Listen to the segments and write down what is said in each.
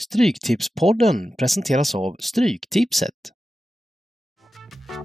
Stryktipspodden presenteras av Stryktipset.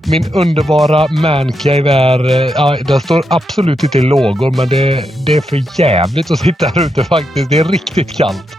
Min underbara mancave är... eh, Ja, den står absolut inte i lågor, men det, det är för jävligt att sitta här ute faktiskt. Det är riktigt kallt.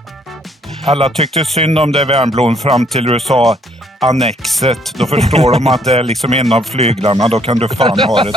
Alla tyckte synd om det Wernbloom fram till du sa annexet. Då förstår de att det är liksom en av flyglarna. Då kan du fan ha det.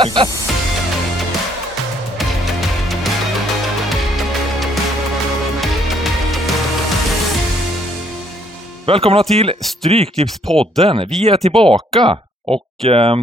Välkomna till Stryktipspodden! Vi är tillbaka och eh,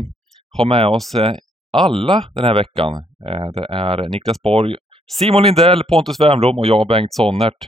har med oss eh, alla den här veckan. Eh, det är Niklas Borg, Simon Lindell, Pontus Wernbloom och jag, Bengt Sonnert.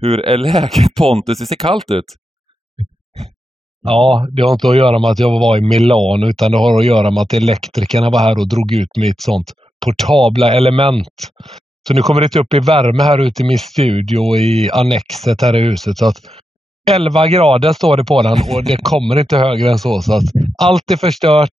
Hur är läget Pontus? Det ser kallt ut. Ja, det har inte att göra med att jag var i Milano, utan det har att göra med att elektrikerna var här och drog ut mitt sånt portabla element. Så nu kommer det inte upp i värme här ute i min studio i annexet här i huset. Så att 11 grader står det på den och det kommer inte högre än så. så att allt är förstört.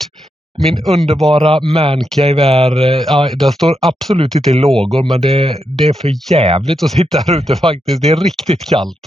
Min underbara mancave är... eh, Ja, den står absolut inte i lågor, men det, det är för jävligt att sitta här ute faktiskt. Det är riktigt kallt.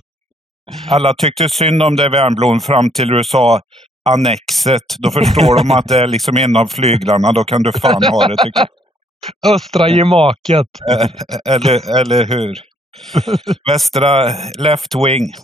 Alla tyckte synd om det Wernbloom fram till du sa annexet. Då förstår de att det är liksom en av flyglarna. Då kan du fan ha det. Tycker Östra gemaket. jag. Eh, Eller, eller hur? Västra left wing.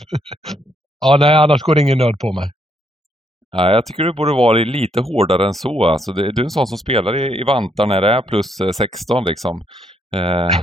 Ja, nej, annars går det ingen nöd på mig. Ja, jag tycker du borde vara lite hårdare än så. Alltså, det, du är en sån som spelar i, i vantar när det är plus eh, 16 liksom. Eh,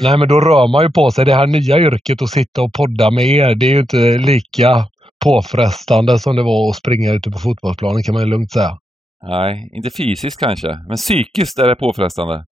Nej, men då rör man ju på sig. Det här nya yrket att sitta och podda med er, det är ju inte lika påfrestande som det var att springa ute på fotbollsplanen kan man ju lugnt säga. nej, inte fysiskt kanske, men psykiskt är det påfrestande.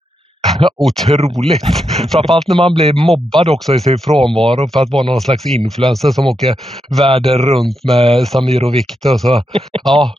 Otroligt! Framförallt när man blir mobbad också i sin frånvaro för att vara någon slags influencer som åker världen runt med Samir och Viktor. Så ja,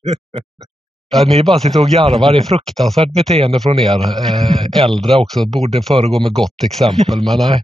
ni bara sitter och garvar. Det är fruktansvärt beteende från er. Eh, äldre också. Borde föregå med gott exempel, men nej.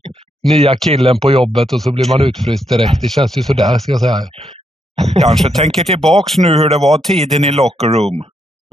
Nya killen på jobbet och så blir man utfryst direkt. Det känns ju sådär, ska jag säga. Kanske tänker tillbaks nu hur det var tiden i locker room.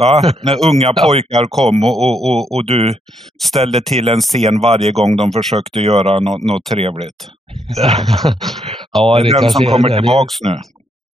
Va? När unga pojkar kom och, och, och, och du ställde till en scen varje gång de försökte göra något, något trevligt. ja, det är den kanske som kommer det. tillbaks nu.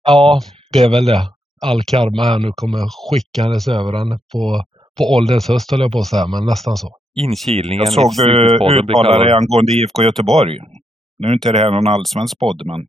Ja, det är väl det. All karma här nu kommer skickandes över den på, på ålderns höst, höll jag på att säga, men nästan så. Inkilningen Jag såg du Stryktipspodden blir uttala dig angående IFK Göteborg. Nu är inte det här någon allsvensk podd, men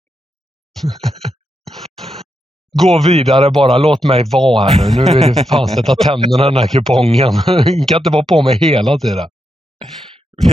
Gå vidare bara, låt mig vara här nu. Nu är det fan sätta tänderna i den här kupongen. kan inte vara på mig hela tiden.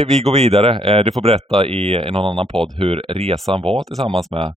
Vi- går vidare. Eh, Du får berätta i någon annan podd hur resan var tillsammans med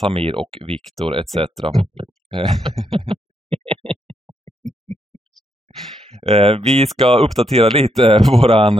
Samir och Viktor etc. Eh, eh, Vi ska uppdatera lite våran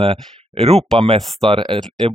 Europamästar, eh, eh,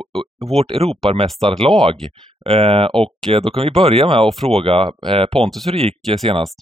vårt Europamästarlag. Eh, Och eh, då kan vi börja med att fråga Pontus hur det gick senast.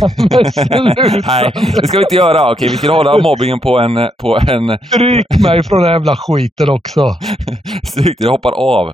Nej, det ska vi inte göra. Okej, vi ska hålla mobbingen på en, på en Stryk mig från den jävla skiten också. Snyggt, jag hoppar av.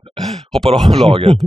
Hoppar av laget.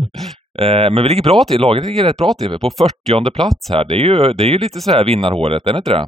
Eh, men vi ligger bra till. Laget ligger rätt bra till. På 40 plats här. Det är ju, det är ju lite så här vinnarhålet, är det inte det?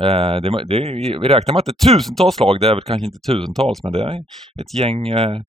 Eh, det, det är, vi räknar med att det är tusentals lag. Det är väl kanske inte tusentals, men det är ett gäng, eh,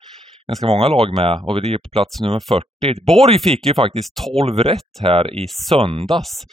ganska många lag med. Och vi ligger på plats nummer 40. Borg fick ju faktiskt 12 rätt här i söndags.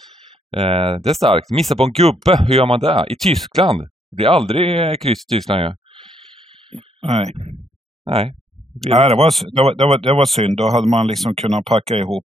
Eh, det är starkt. Missa på en gubbe, hur gör man det? I Tyskland. Det blir aldrig kryss i Tyskland ju. nej. Nej. Det nej det, var, det, var, det, var, det var synd. Då hade man liksom kunnat packa ihop.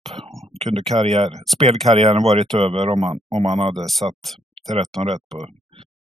Kunde karriär, spelkarriären varit över om man, om man hade satt 13 rätt på.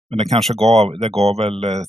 Men det kanske gav, det gav väl eh,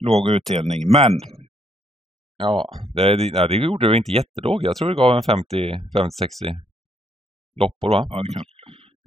låg utdelning. Men Ja, det, nej, det gjorde det inte jättelåg. Jag tror det gav en 50-60 loppor va? ja, det kan,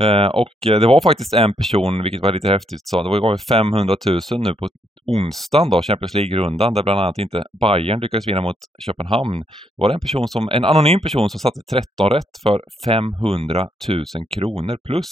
Eh, och eh, det var faktiskt en person, vilket var lite häftigt, sa det var gav 500 000 nu på onsdagen då, Champions League-rundan, där bland annat inte Bayern lyckades vinna mot Köpenhamn. Det var det en person som, en anonym person som satte 13 rätt för 500 000 kronor plus.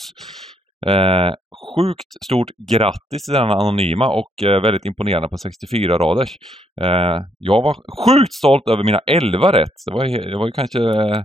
Eh, sjukt stort grattis till denna anonyma och eh, väldigt imponerande på 64 raders. Eh, jag var sjukt stolt över mina 11 rätt. Det var, ju- det var ju kanske eh,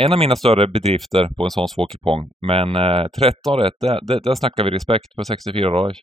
en av mina större bedrifter på en sån svår kupong. Men eh, 13 rätt, där, där, där snackar vi respekt på 64 raders.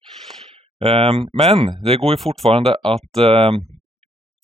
Eh, men det går ju fortfarande att eh,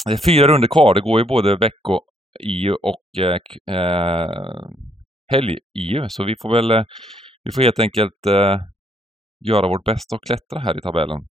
det är fyra runder kvar. Det går ju både vecko-EU och eh, helg-EU. Så vi får väl vi får helt enkelt eh, göra vårt bästa och klättra här i tabellen.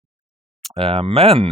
Eh, men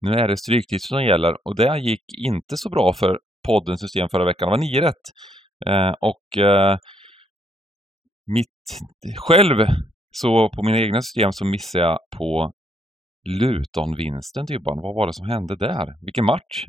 nu är det stryktid som gäller och det gick inte så bra för poddens system förra veckan. Det var nio rätt. Eh, och eh, mitt själv, så på mina egna system så missade jag på Luton-vinsten Dybban. Vad var det som hände där? Vilken match!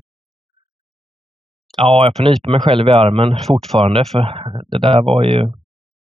Ja, jag får nypa mig själv i armen fortfarande för det där var ju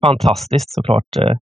fantastiskt såklart. Eh,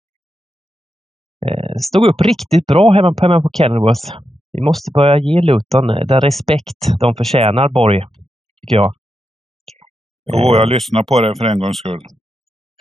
eh, stod upp riktigt bra hemma på, hemma på Kenilworth. Vi måste börja ge Luton den respekt de förtjänar, Borg. Tycker jag. Jo, jag lyssnar på det för en gångs skull.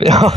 Ja.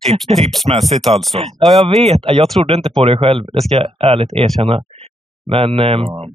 Tips, tipsmässigt alltså. ja, jag vet. Jag trodde inte på det själv. Det ska jag ärligt erkänna. Men... ehm, Ja.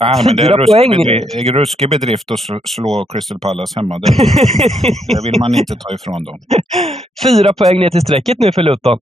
Nej, men det är ruskig poäng. bedrift, en ruskig bedrift att slå- Crystal Palace hemma. Det, det vill man inte ta ifrån dem. Fyra poäng ner till strecket nu för Luton.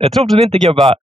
Det trodde ni inte gubbar.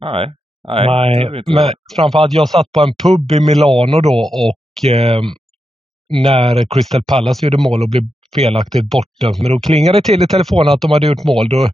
Nej. Nej, Nej, det tror vi inte. men framförallt jag satt på en pub i Milano då och eh, när Crystal Palace gjorde mål och blev felaktigt bortdömt. Men då klingade det till i telefonen att de hade gjort mål. Då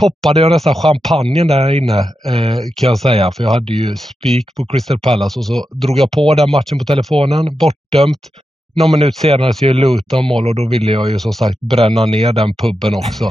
poppade jag nästan champagnen där inne eh, kan jag säga. För jag hade ju spik på Crystal Palace och så drog jag på den matchen på telefonen. Bortdömt. Någon minut senare så gör Luton mål och då ville jag ju som sagt bränna ner den puben också.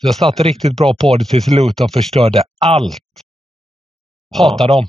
så jag satt riktigt bra på det tills Luton förstörde allt. Hatar dem.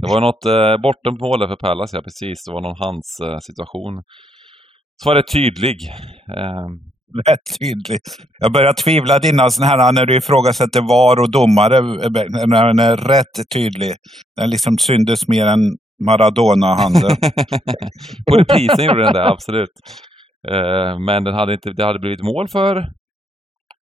Det var något eh, bortom mål där för Pallas, ja precis. Det var någon hands eh, situation. Så var det tydlig. Eh, Rätt tydlig. Jag börjar tvivla dina sådana här när du ifrågasätter VAR och domare. Eh, när den är rätt tydlig. Den liksom syndes mer än Maradona-handen. på reprisen gjorde den det, absolut. Eh, men den hade inte, det hade blivit mål för,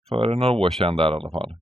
för några år sedan där i alla fall.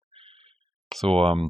Så, um,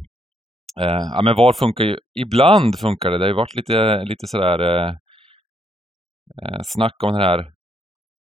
ja men VAR funkar ju, ibland funkar det. Det har ju varit lite, lite sådär eh, snack om den här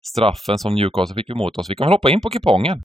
straffen som Newcastle fick emot oss. Vi kan väl hoppa in på kupongen.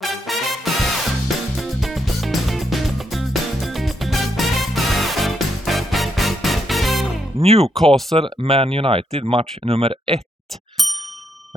Newcastle Man United, match nummer ett.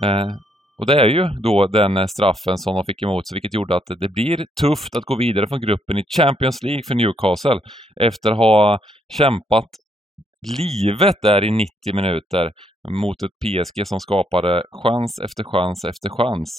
Eh, och det är ju då den straffen som de fick emot sig, vilket gjorde att det blir tufft att gå vidare från gruppen i Champions League för Newcastle efter att ha kämpat livet där i 90 minuter mot ett PSG som skapade chans efter chans efter chans.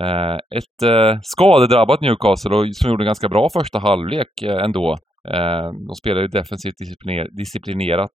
Eh, ett eh, skadedrabbat Newcastle och som gjorde en ganska bra första halvlek eh, ändå. Eh, de spelade ju defensivt discipliner- disciplinerat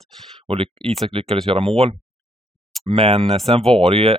och ly- Isak lyckades göra mål. Men eh, sen var det ju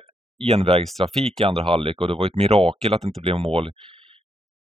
envägstrafik i andra halvlek och det var ett mirakel att det inte blev mål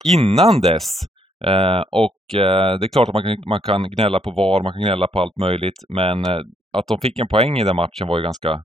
innan dess. Eh, och eh, det är klart att man kan, man kan gnälla på VAR, man kan gnälla på allt möjligt, men eh, att de fick en poäng i den matchen var ju ganska...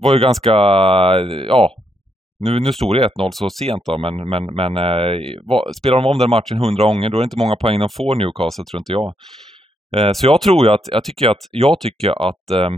Var ju ganska... Ja. Nu, nu stod det 1-0 så sent då, men, men, men eh, vad, spelar de om den matchen hundra gånger, då är det inte många poäng de får Newcastle, tror inte jag. Eh, så jag tror ju att, jag tycker att, jag tycker att ehm,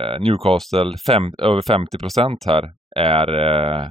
eh, Newcastle fem, över 50 procent här är eh,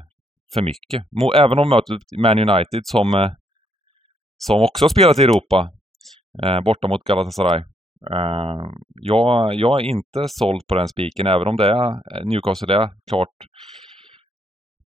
för mycket. Mo- Även om mötet Man United som, eh, som också har spelat i Europa, eh, borta mot Galatasaray. Eh, jag, jag är inte såld på den spiken, även om det är eh, Newcastle är klart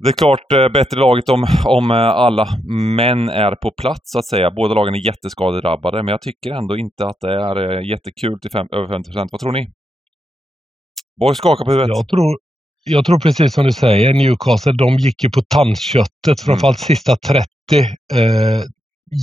det är klart eh, bättre laget om, om eh, alla män är på plats så att säga. Båda lagen är jätteskadedrabbade, men jag tycker ändå inte att det är jättekul till fem, över 50%. Vad tror ni? Borg skakar på huvudet. Jag tror, jag tror precis som du säger, Newcastle, de gick ju på tandköttet. Framförallt sista 30. Eh,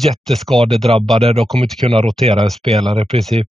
jätteskadedrabbade. De kommer inte kunna rotera en spelare i princip.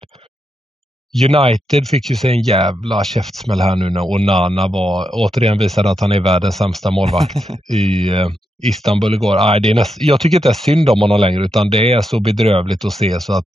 United fick ju sig en jävla käftsmäll här nu när Onana var, återigen visade att han är världens sämsta målvakt i eh, Istanbul igår. Nej, det är näst, jag tycker inte det är synd om honom längre utan det är så bedrövligt att se så att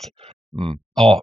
Mm. ja,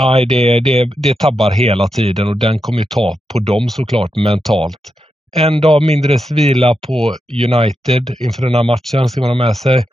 nej, det, det, det tabbar hela tiden och den kommer ju ta på dem såklart mentalt. En dag mindre vila på United inför den här matchen ska man ha med sig.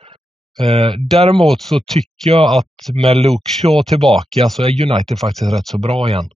Eh, däremot så tycker jag att med Luke Shaw tillbaka så är United faktiskt rätt så bra igen.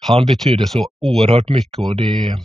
Han betyder så oerhört mycket och det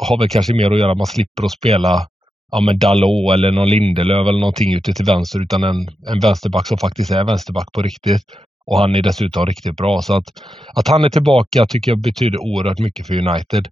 har väl kanske mer att göra med att man slipper att spela ja, men Dalot eller någon Lindelöf eller någonting ute till vänster utan en, en vänsterback som faktiskt är vänsterback på riktigt. Och han är dessutom riktigt bra. Så att, att han är tillbaka tycker jag betyder oerhört mycket för United.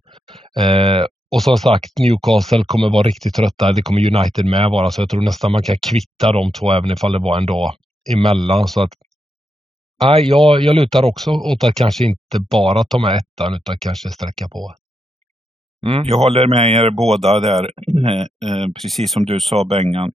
Eh, och som sagt, Newcastle kommer vara riktigt trötta. Det kommer United med vara. Så jag tror nästan man kan kvitta de två även ifall det var en dag emellan. Så att, nej, jag, jag lutar också åt att kanske inte bara ta med ettan utan kanske sträcka på. Mm. Jag håller med er båda där. Eh, eh, precis som du sa Bengan.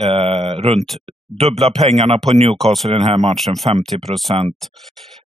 Eh, runt dubbla pengarna på Newcastle i den här matchen, 50 procent.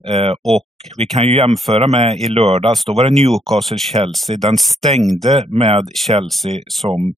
Eh, och vi kan ju jämföra med i lördags. Då var det Newcastle-Chelsea. Den stängde med Chelsea som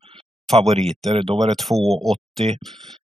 favoriter. Då var det 2,80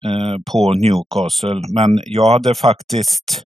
eh, på Newcastle. Men jag hade faktiskt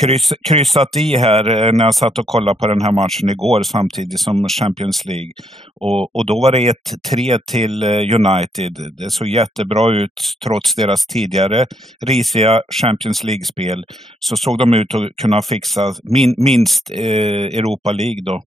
kryss, kryssat i här eh, när jag satt och kollade på den här matchen igår samtidigt som Champions League. Och, och då var det 1-3 till eh, United. Det såg jättebra ut trots deras tidigare risiga Champions League-spel. Så såg de ut att kunna fixa min, minst eh, Europa League då.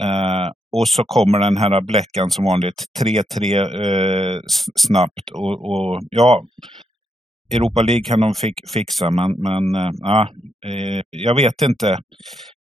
Eh, och så kommer den här bläckan som vanligt. 3-3 eh, snabbt. Och, och, ja, Europa League kan de fixa, men, men eh, eh jag vet inte.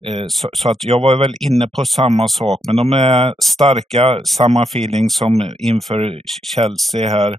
Eh, så, så, att jag var väl inne på samma sak. Men de är starka, samma feeling som inför Chelsea här.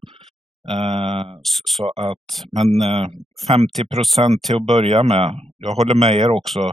Eh, så att, men 50 procent till att börja med. Jag håller med er också.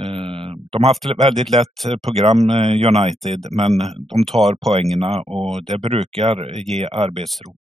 Eh, de har haft ett väldigt lätt eh, program, eh, United, men de tar poängerna och det brukar ge arbetsro.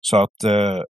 Så att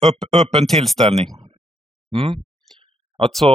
upp, öppen tillställning. Mm. Alltså,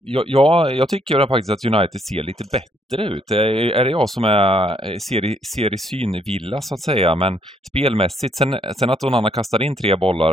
jag, jag, jag tycker faktiskt att United ser lite bättre ut. Är, är det jag som är, ser, i, ser i synvilla så att säga, men spelmässigt. Sen, sen att Onana kastar in tre bollar,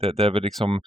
det, det är väl liksom...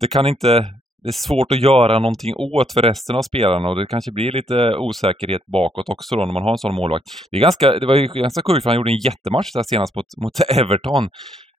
Det kan inte det är svårt att göra någonting åt för resten av spelarna och det kanske blir lite osäkerhet bakåt också då när man har en sån målvakt. Det, är ganska, det var ju ganska kul för han gjorde en jättematch där senast mot, mot Everton.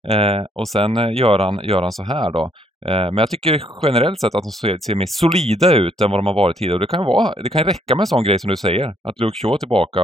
Eh, och sen eh, gör han, gör han så här då. Eh, men jag tycker generellt sett att de ser, ser mer solida ut än vad de har varit tidigare. Och det kan, vara, det kan räcka med en sån grej som du säger. Att Luke Shaw är tillbaka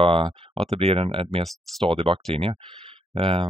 och att det blir en, en mer stadig backlinje. Eh,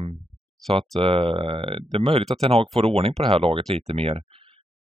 så att eh, det är möjligt att Ten Hag får ordning på det här laget lite mer.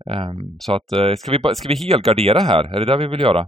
Um, så att, uh, ska, vi, ska vi helgardera här? Är det det vi vill göra?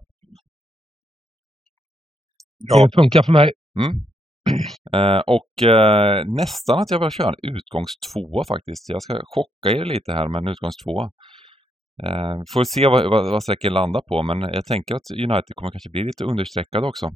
Ja. Det funkar för mig. Mm. Uh, och uh, nästan att jag vill köra en utgångstvåa faktiskt. Jag ska chocka er lite här med en utgångstvåa. Uh, får se vad, vad, vad säkert landar på, men jag tänker att United kommer kanske bli lite understreckade också.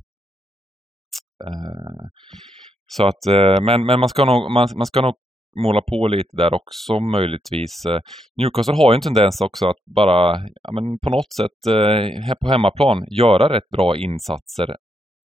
så att, men, men man ska nog, man, man ska nog måla på lite där också möjligtvis. Eh, Newcastle har ju en tendens också att bara, ja, men på något sätt eh, på hemmaplan göra rätt bra insatser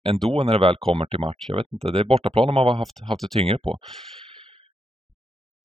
ändå när det väl kommer till match. Jag vet inte, det är bortaplan de har haft, haft det tyngre på.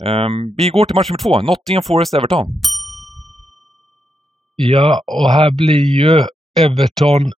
Um, vi går till match nummer två, Nottingham Forest-Everton. Ja, och här blir ju Everton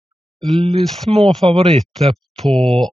små favoriter på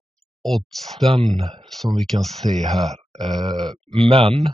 oddsen som vi kan se här. Eh, men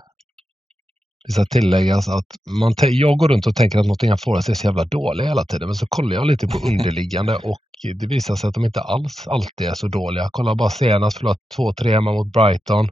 det ska tilläggas att man jag går runt och tänker att Nottingham Forest är så jävla dåliga hela tiden. Men så kollar jag lite på underliggande och det visar sig att de inte alls alltid är så dåliga. Kolla bara senast, förlorat 2-3 hemma mot Brighton.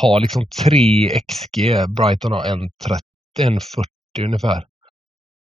Har liksom 3 XG. Brighton har 1,40 ungefär.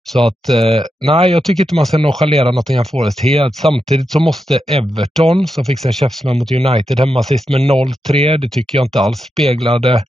Så att, eh, nej, jag tycker inte man ska nonchalera Nottingham Forest helt. Samtidigt så måste Everton, som fick en käftsmäll mot United hemma sist med 0-3, det tycker jag inte alls speglade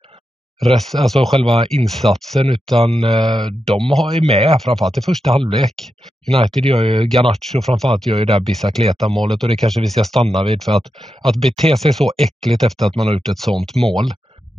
res, alltså själva insatsen utan eh, de har är med framförallt i första halvlek. United gör ju, Garnacho framförallt gör ju det här Bicicleta målet och det kanske vi ska stanna vid för att, att bete sig så äckligt efter att man har gjort ett sånt mål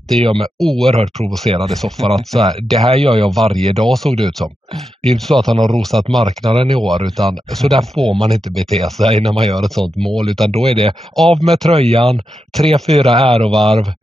det gör mig oerhört provocerad i soffan. Att så här, det här gör jag varje dag såg det ut som. Det är inte så att han har rosat marknaden i år utan så där får man inte bete sig när man gör ett sånt mål. Utan då är det av med tröjan, tre, fyra ärovarv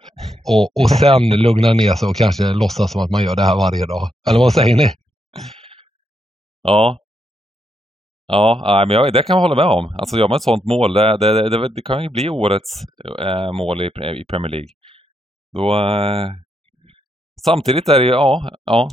och, och sen lugna ner sig och kanske låtsas som att man gör det här varje dag. Eller vad säger ni? Ja, Ja, men jag, det kan jag hålla med om. Alltså gör man ett sånt mål, det, det, det, det kan ju bli årets eh, mål i, i Premier League. Då... Eh, samtidigt är det ju, ja, ja.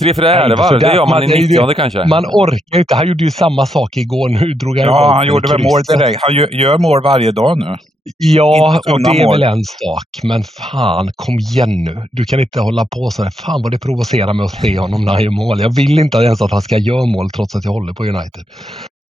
Tre, fyra ärevarv, det gör man, man i 90 kanske. Man orkar inte. Han gjorde ju samma sak igår. Nu drog han Ja, han gjorde väl mål direkt. Han gör, mål varje dag nu. Ja, och det är mål. väl en sak. Men fan, kom igen nu. Du kan inte hålla på så här. Fan vad det provocerar mig att se honom när han gör mål. Jag vill inte ens att han ska göra mål trots att jag håller på United.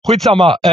Skitsamma.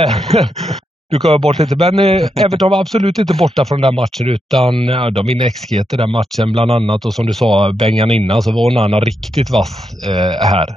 Eh, Du kommer bort lite. Men eh, Everton var absolut inte borta från den matchen utan ja, de vinner XG i den matchen bland annat. Och som du sa, Bengan innan så var Onana riktigt vass eh, här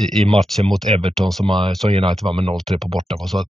i, i matchen mot Everton som, har- som United var med 0-3 på borta. Så att,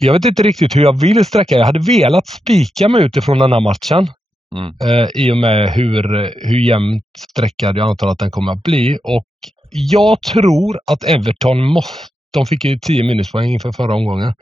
jag vet inte riktigt hur jag vill sträcka. Jag hade velat spika mig utifrån den här matchen. Mm. Eh, I och med hur, hur jämnt sträckad jag antar att den kommer att bli. Och jag tror att Everton måste... De fick ju 10 minuspoäng inför förra omgången.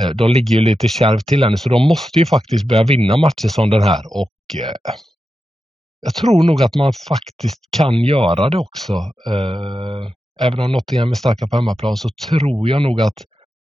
Eh, de ligger ju lite kärvt till ännu, så de måste ju faktiskt börja vinna matcher som den här. Och eh, jag tror nog att man faktiskt kan göra det också. Eh, även om Nottingham är starka på hemmaplan så tror jag nog att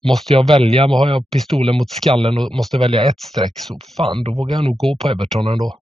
Måste jag välja, har jag pistolen mot skallen och måste välja ett streck så fan, då vågar jag nog gå på Everton ändå.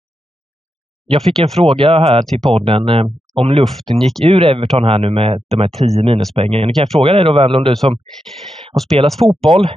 Jag fick en fråga här till podden eh, om luften gick ur Everton här nu med de här 10 minuspoängen. Nu kan jag fråga dig då Wernbloom, du som har spelat fotboll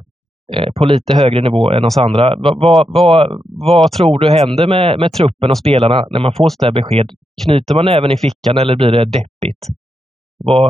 på lite högre nivå än oss andra. Vad, vad, vad, vad tror du händer med, med truppen och spelarna när man får sådär besked? Knyter man även i fickan eller blir det deppigt?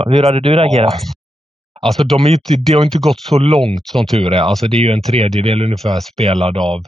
Hur hade du reagerat? Alltså de är ju inte, det har inte gått så långt som tur är. Alltså det är ju en tredjedel ungefär spelad av,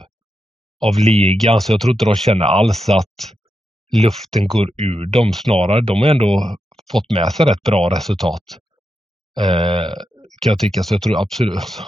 av ligan, så jag tror inte de känner alls att luften går ur dem. Snarare, de har ändå fått med sig rätt bra resultat. Eh, kan jag tycka, så jag tror absolut. Alltså,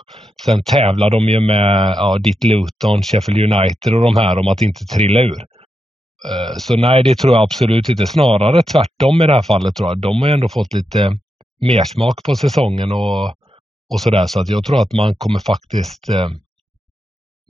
sen tävlar de ju med ja, ditt Luton, Sheffield United och de här om att inte trilla ur. Eh, så nej, det tror jag absolut inte. Snarare tvärtom i det här fallet tror jag. De har ju ändå fått lite mersmak på säsongen och, och sådär. Så att jag tror att man kommer faktiskt eh,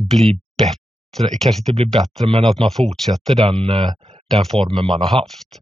bli bättre. Kanske inte bli bättre, men att man fortsätter den, eh, den formen man har haft.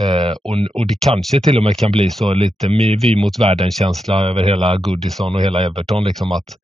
Eh, och, och det kanske till och med kan bli så lite vi mot världen-känsla över hela Goodison och hela Everton. Liksom att,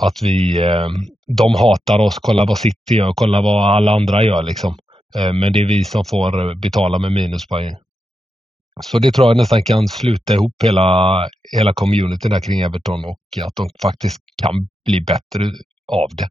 att vi, eh, de hatar oss, kolla vad City gör, kolla vad alla andra gör. Liksom. Eh, men det är vi som får betala med minuspoäng. Så det tror jag nästan kan sluta ihop hela, hela communityn där kring Everton och att de faktiskt kan bli bättre av det.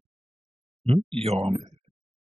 Ja,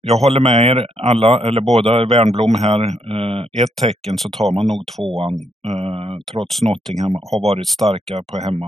jag håller med er alla, eller båda Wernbloom här. Eh, ett tecken så tar man nog tvåan, eh, trots Nottingham har varit starka på hemma.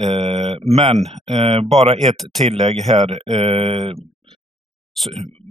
Eh, men eh, bara ett tillägg här. Eh,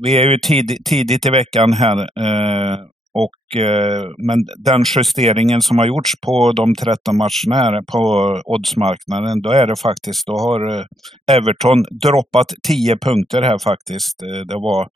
vi är ju tid, tidigt i veckan här. Eh, och, eh, men den justeringen som har gjorts på de 13 matcherna på oddsmarknaden, då är det faktiskt, då har eh, Everton droppat 10 punkter här faktiskt. Eh, det var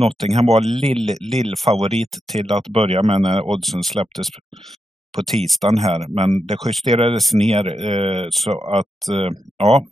Nottingham var lill, lill favorit till att börja med när oddsen släpptes på tisdagen här. Men det justerades ner eh, så att eh, ja,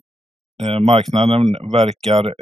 eh, marknaden verkar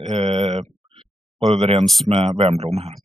vara överens med Wernbloom här.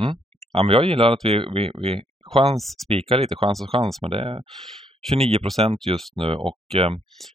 Mm. Ja, men jag gillar att vi, vi, vi chans, spikar lite, chans och chans, men det är 29 procent just nu och eh,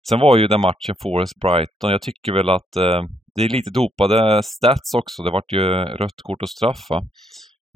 sen var ju den matchen Forest-Brighton, jag tycker väl att eh, det är lite dopade stats också. Det vart ju rött kort och straff va?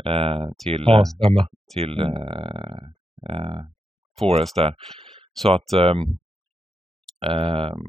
Eh, till, Ja, stämmer. till eh, eh, Forest där. Så att ehm, ehm,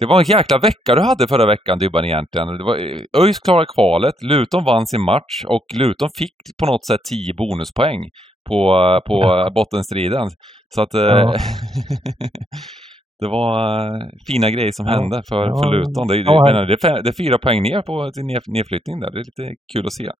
det var en jäkla vecka du hade förra veckan Dybban egentligen. Det var, eh, ÖIS klarade kvalet, Luton vann sin match och Luton fick på något sätt 10 bonuspoäng på, på bottenstriden. Så att eh, Ja. det var eh, fina grejer som Ja. hände för, för Ja. Luton. Det, är- Ja, det, här- det, är det är fyra poäng ner på till ned, nedflyttning där. Det är lite kul att se.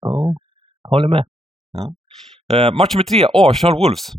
Ja, håller med. Eh, match nummer tre, Arsenal-Wolves.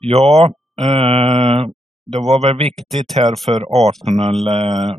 Ja, eh, det var väl viktigt här för Arsenal eh,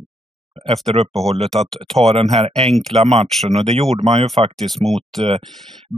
efter uppehållet att ta den här enkla matchen och det gjorde man ju faktiskt mot eh,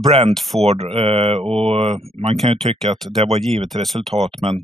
Brentford. Eh, och man kan ju tycka att det var givet resultat men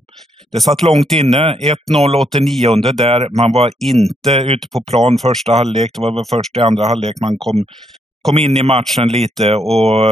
det satt långt inne. 1-0 89 där. Man var inte ute på plan första halvlek. Det var väl först i andra halvlek man kom kom in i matchen lite och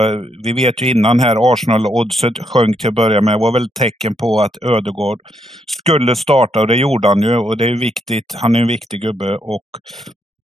vi vet ju innan här Arsenal-oddset sjönk till att börja med. Det var väl tecken på att Ödegård skulle starta och det gjorde han ju och det är viktigt. Han är en viktig gubbe och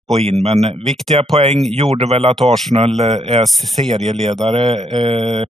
gå in. Men viktiga poäng gjorde väl att Arsenal eh, är serieledare eh,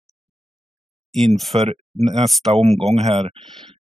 inför nästa omgång här.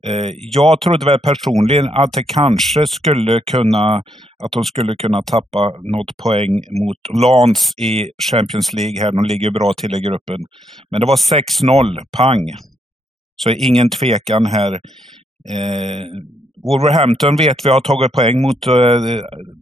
Eh, jag trodde väl personligen att det kanske skulle kunna, att de skulle kunna tappa något poäng mot Lans i Champions League här. De ligger bra till i gruppen. Men det var 6-0, pang. Så ingen tvekan här. Eh, Wolverhampton vet vi har tagit poäng mot eh,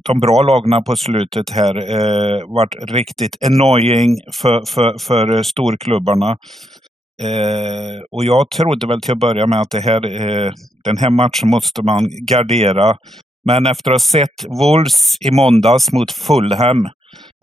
de bra lagarna på slutet här. Eh, varit riktigt annoying för, för, för storklubbarna. Eh, och jag trodde väl till att börja med att det här, eh, den här matchen måste man gardera. Men efter att ha sett Wolves i måndags mot Fulham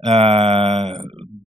Eh,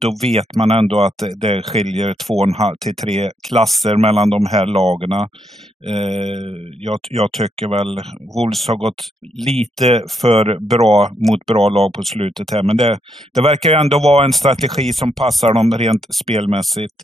då vet man ändå att det, det skiljer två och en halv till tre klasser mellan de här lagen. Eh, jag, jag, tycker väl Wolves har gått lite för bra mot bra lag på slutet här. Men det, det verkar ändå vara en strategi som passar dem rent spelmässigt.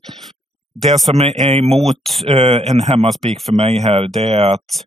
Det som är emot eh, en hemmaspik för mig här, det är att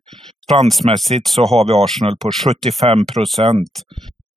chansmässigt så har vi Arsenal på 75 procent.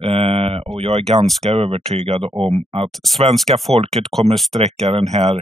Eh, och jag är ganska övertygad om att svenska folket kommer sträcka den här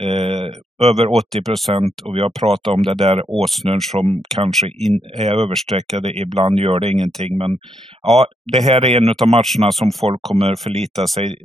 eh, över 80 procent. Och vi har pratat om det där åsnor som kanske in, är överstreckade. Ibland gör det ingenting. Men ja, det här är en av matcherna som folk kommer förlita sig.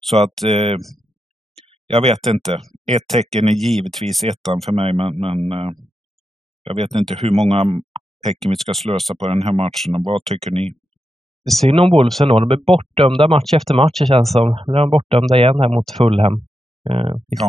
Så att eh, jag vet inte. Ett tecken är givetvis ettan för mig, men, men eh, jag vet inte hur många tecken vi ska slösa på den här matchen. Vad tycker ni? Synd om Wolves ändå. De blir bortdömda match efter match, det känns som. Nu är de bortdömda igen här mot Fulham. Eh, ja.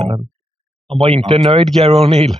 Han var inte ja. nöjd, Gary O'Neill.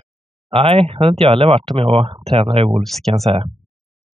Nej, det hade inte jag heller varit om jag var tränare i Wolves, kan jag säga.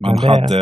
Man det... hade...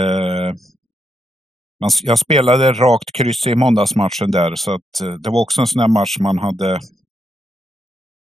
Man, jag spelade rakt kryss i måndagsmatchen där, så att eh, det var också en sån här match man hade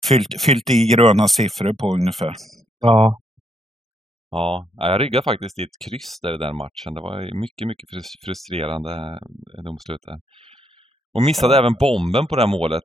fyllt, fyllt i gröna siffror på ungefär. Ja, Ja, jag ryggade faktiskt i ett kryss där i den matchen. Det var mycket, mycket frustrerande eh, domslut där. Och missade ja. även bomben på det målet.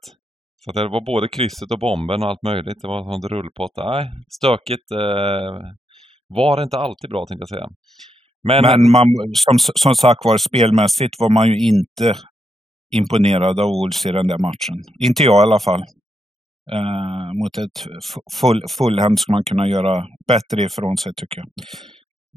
Så det var både krysset och bomben och allt möjligt. Det var en sån rullpott. Nej, stökigt eh, var det inte alltid bra tänkte jag säga. Men, Men man, som, som sagt var, spelmässigt var man ju inte imponerad av Wolves i den där matchen. Inte jag i alla fall. Eh, mot ett full, Fulham ska man kunna göra bättre ifrån sig tycker jag.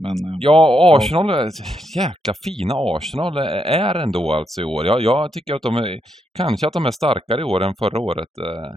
Men, eh, ja, Arsenal, ja. jäkla fina Arsenal är ändå alltså i år. Jag, jag tycker att de är, kanske att de är starkare i år än förra året. Eh,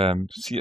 eh,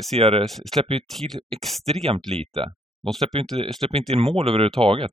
ser, släpper ju till extremt lite. De släpper inte, släpper inte in mål överhuvudtaget.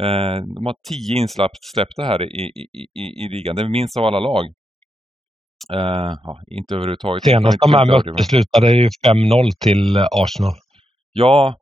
Eh, de har tio insläppta här i, i, i, i ligan, det är minst av alla lag. Uh, ja, inte överhuvudtaget. Senast de här mötte slutade ju 5-0 till Arsenal. Ja,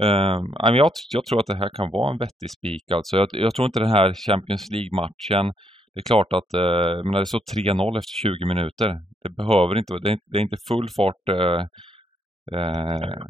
uh, jag, jag tror att det här kan vara en vettig spik alltså. Jag, jag, tror inte den här Champions League-matchen, det är klart att uh, men det står 3-0 efter 20 minuter. Det behöver inte, det är, det är inte full fart uh,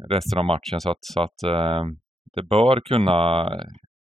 resten av matchen så att, så att det bör kunna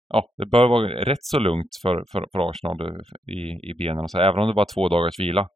ja, det bör vara rätt så lugnt för, för, för Arsenal i, i benen. Så även om det är två dagars vila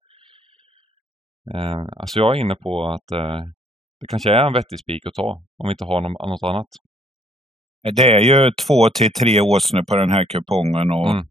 Eh, alltså jag är inne på att eh, det kanske är en vettig spik att ta om vi inte har någon, något annat. Det är ju två till tre åsnor på den här kupongen och mm.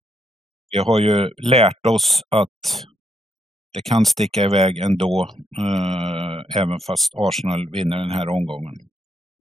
vi har ju lärt oss att det kan sticka iväg ändå, eh, även fast Arsenal vinner den här omgången.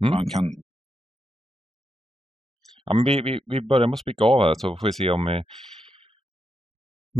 Mm. Man kan... Ja, men vi, vi, vi börjar med att spika av här så får vi se om vi,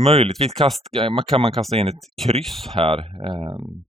Möjligtvis kast, kan man kasta in ett kryss här. Um,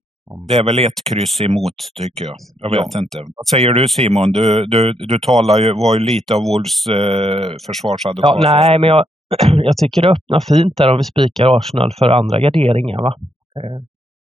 det är väl ett kryss emot, tycker jag. Jag vet ja. inte. Vad säger du Simon? Du, du, du talar ju, var ju lite av Wolves eh, försvarsadvokat. Ja, nej, men jag, jag tycker det öppnar fint där om vi spikar Arsenal för andra garderingar. Va? Eh,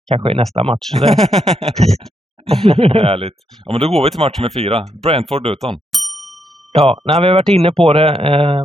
kanske i nästa match. Härligt. Ja, men då går vi till match med fyra. Brentford-Luton. Ja, nej, vi har varit inne på det. Eh,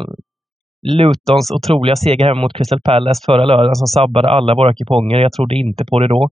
Lutons otroliga seger hemma mot Crystal Palace förra lördagen som sabbade alla våra kuponger. Jag trodde inte på det då.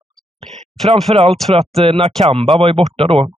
Framförallt för att eh, Nakamba var ju borta då.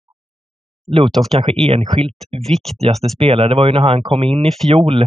Lutons kanske enskilt viktigaste spelare. Det var ju när han kom in i fjol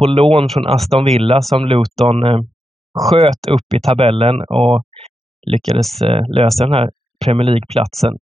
på lån från Aston Villa som Luton eh, sköt upp i tabellen och lyckades eh, lösa den här Premier League-platsen.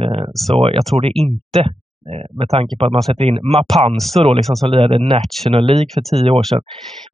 Eh, så jag trodde inte Eh, med tanke på att man sätter in Mapanso då, liksom, som lirade National League för tio år sedan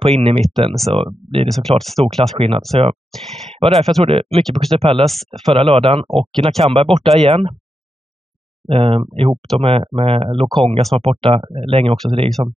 på in i mitten så blir det såklart stor klasskillnad. Så jag var därför jag trodde mycket på Crystal Palace förra lördagen och Nakamba är borta igen. eh, ihop då med, med Lokonga som var borta eh, länge också. Så det är liksom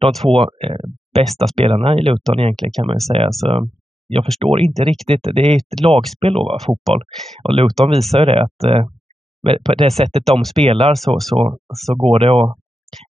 de två eh, bästa spelarna i Luton egentligen kan man ju säga. Så jag förstår inte riktigt. Det är ett lagspel då, va, fotboll. Och Luton visar ju det att eh, på det sättet de spelar så, så, så går det att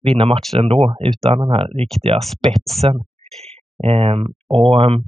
vinna matcher ändå utan den här riktiga spetsen. Ehm, och ehm,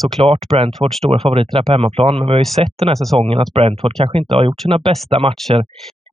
såklart Brentford stora favoriter här på hemmaplan, men vi har ju sett den här säsongen att Brentford kanske inte har gjort sina bästa matcher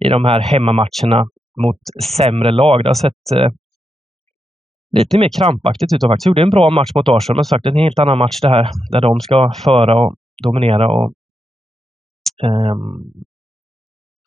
i de här hemmamatcherna mot sämre lag. Det har sett eh, lite mer krampaktigt ut. faktiskt gjorde en bra match mot Arsenal, men sagt en helt annan match det här där de ska föra och dominera. Och, um,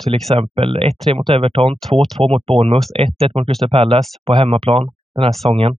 till exempel 1-3 mot Everton, 2-2 mot Bournemouth, 1-1 mot Crystal Palace på hemmaplan den här säsongen.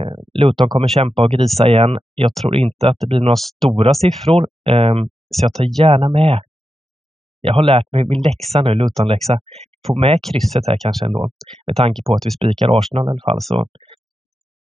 Eh, Luton kommer kämpa och grisa igen. Jag tror inte att det blir några stora siffror, ehm, så jag tar gärna med. Jag har lärt mig min läxa nu, Luton-läxa få med krysset här kanske ändå. Med tanke på att vi spikar Arsenal i alla fall så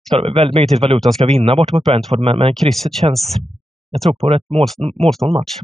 ska det väldigt mycket till för att Luton ska vinna bort mot Brentford, men, men krysset känns... Jag tror på ett mål, målsnål match.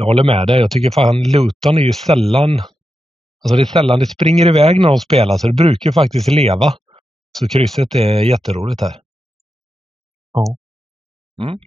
Jag håller med dig. Jag tycker fan Luton är ju sällan... Alltså det är sällan det springer iväg när de spelar, så det brukar ju faktiskt leva. Så krysset är jätteroligt här. Ja. Mm.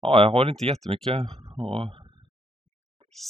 Ja, jag har inte jättemycket att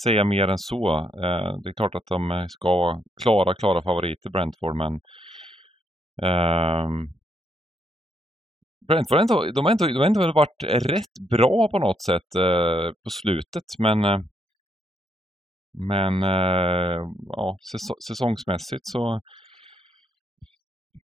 säga mer än så. Eh, det är klart att de ska vara klara, klara favoriter Brentford, men eh, Brentford har inte, de har inte, de har inte varit rätt bra på något sätt eh, på slutet, men eh, men eh, ja, säsongsmässigt så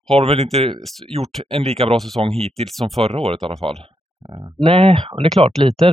har de väl inte gjort en lika bra säsong hittills som förra året i alla fall. Eh. Nej, det är klart lite.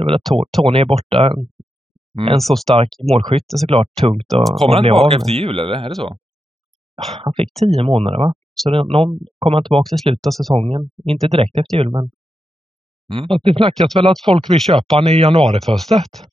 Tony är borta. Mm. En så stark målskytt är såklart tungt att Kommer han tillbaka efter jul eller? Är det så? Han fick tio månader va? Så det, någon kommer han tillbaka i slutet av säsongen. Inte direkt efter jul men... Mm. Det snackas väl att folk vill köpa han i januarifönstret?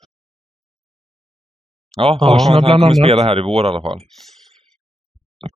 Ja, ja han, han kommer spela här i vår i alla fall.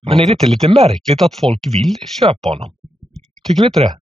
Men är det inte lite märkligt att folk vill köpa honom? Tycker ni inte det?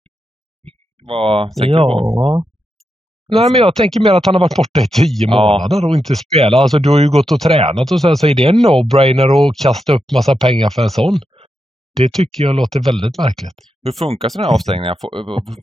Vad tänker ja. du på? Nej, men jag tänker mer att han har varit borta i tio månader och inte spelat. Alltså, du har ju gått och tränat och så, så är det en no-brainer att kasta upp massa pengar för en sån. Det tycker jag låter väldigt märkligt. Hur funkar sådana här avstängningar?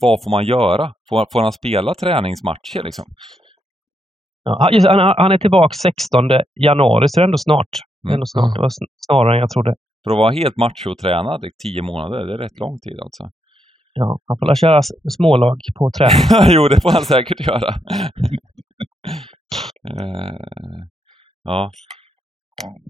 Vad får man göra? Får, får han spela träningsmatcher liksom? Ja, han, han, är tillbaka 16 januari, så det är ändå snart. Mm. Ändå snart. Det var snarare än jag trodde. För att vara helt machotränad i tio månader, det är rätt lång tid alltså. Ja, han får köra smålag på träning. jo, det får han säkert göra. uh, ja.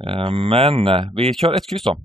Uh, men uh, vi kör ett kryss då.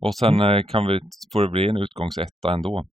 Och sen mm. kan vi, får det bli en utgångsetta ändå.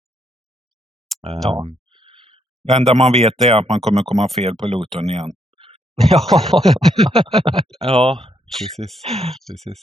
ja. Ehm. Det enda man vet är att man kommer komma fel på Luton igen. ja. ja, precis. precis.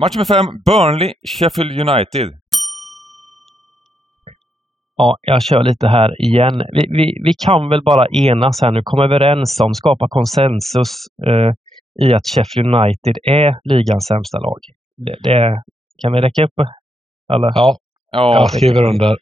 match nummer fem, Burnley, Sheffield United. Ja, jag kör lite här igen. Vi, vi, vi kan väl bara enas här nu, komma överens om, skapa konsensus eh, i att Sheffield United är ligans sämsta lag. Det, det, kan vi räcka upp alla? Ja, ja jag skriver under.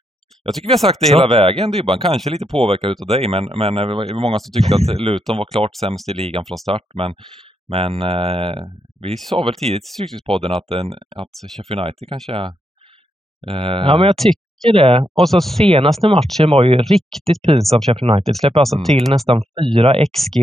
Jag tycker vi har sagt det Så. hela vägen Dybban, kanske lite påverkad utav dig, men, men det var många som tyckte att Luton var klart sämst i ligan från start. Men, men eh, vi sa väl tidigt i Stryktipspodden att, att Sheffield United kanske är Eh... Ja, men jag tycker tycker det. Och så senaste matchen var ju riktigt pinsam Sheffield United. Släpper alltså mm. till nästan 4 XG.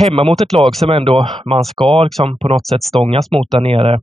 Hemma mot ett lag som ändå man ska liksom på något sätt stångas mot där nere.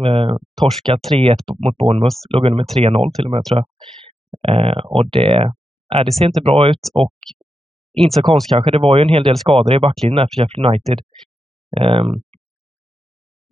Eh, torska 3-1 mot Bournemouth. Låg under med 3-0 till och med tror jag. Eh, och det, äh, det ser inte bra ut och inte så konstigt kanske. Det var ju en hel del skador i backlinjen för Sheffield United. Eh,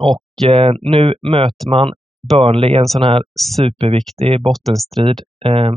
och eh, nu möter man Burnley i en sån här superviktig bottenstrid. Eh,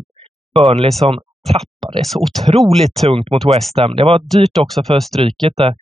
Burnley som tappade så otroligt tungt mot West Ham. Det var dyrt också för stryket där.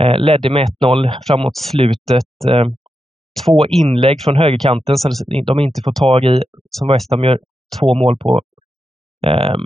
Eh, ledde med 1-0 framåt slutet. Ehm, Två inlägg från högerkanten som de inte får tag i, som West Ham gör två mål på. Ehm,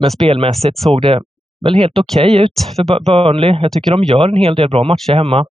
men spelmässigt såg det väl helt okej okay ut för Burnley. Jag tycker de gör en hel del bra matcher hemma.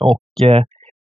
Och eh,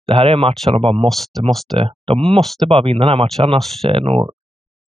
det här är en match som de bara måste, måste, de måste bara vinna den här matchen. Annars är nog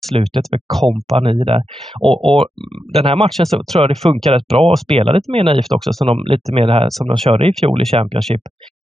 slutet för kompani där. Och, och, den här matchen så tror jag det funkar rätt bra att spela lite mer naivt också, som de, lite mer det här som de körde i fjol i Championship.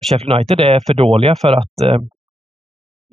Sheffield United är för dåliga för att eh,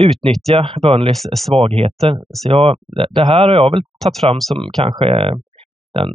utnyttja Burnleys svagheter. Så jag, det här har jag väl tagit fram som kanske den,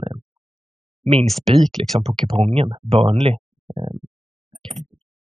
min spik liksom på kupongen. Burnley. Eh,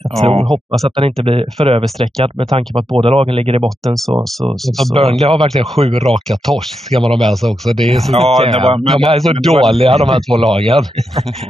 jag Ja. tror, hoppas att den inte blir för överstreckad med tanke på att båda lagen ligger i botten. Så, så, så, Så. Burnley har verkligen sju raka torsk, ska man ha med sig också. Det är så Ja, det var- jävla- de är så men dåliga de här två lagen.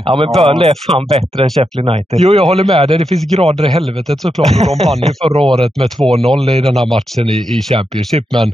Ja, men Ja. Burnley är fan bättre än Sheffield United. Jo, jag håller med dig. Det finns grader i helvetet såklart. De vann ju förra året med 2-0 i den här matchen i, i Championship. Men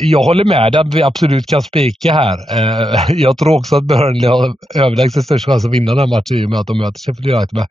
jag håller med dig att vi absolut kan spika här. Eh, jag tror också att Burnley har överlägset störst chans att vinna den här matchen i och med att de möter Sheffield United.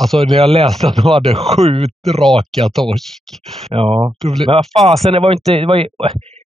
Alltså när jag läste att de hade sju raka torsk. Ja. Då blev, Men vad fasen, det var inte... Det var ju,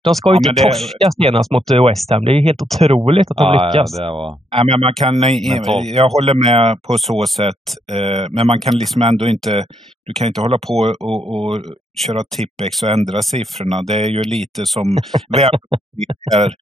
de ska ju Ja, inte det- torska senast mot eh, West Ham. Det är ju helt otroligt att de Ja, lyckas. det var... Nej, men man kan, Mentalt. jag håller med på så sätt. Eh, men man kan liksom ändå inte... Du kan inte hålla på och, och köra tippex och ändra siffrorna. Det är ju lite som världspolitiker.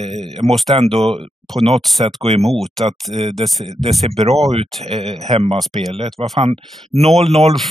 eh, Jag måste ändå på något sätt gå emot att eh, det, det ser bra ut eh, hemmaspelet. Vad fan,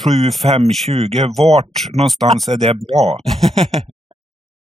007520, vart någonstans är det bra?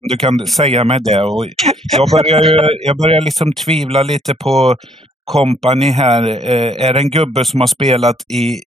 Du kan säga mig det. Och jag börjar, ju, jag börjar liksom tvivla lite på kompani här. Eh, är det en gubbe som har spelat i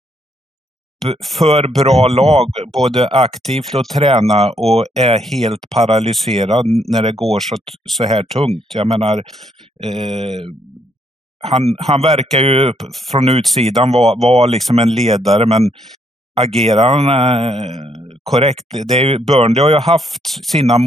för bra lag, både aktivt och träna och är helt paralyserad när det går så, så här tungt? Jag menar, eh, han, han verkar ju från utsidan vara var liksom en ledare, men agerar han eh, korrekt? Det är ju, Burnley har ju haft sina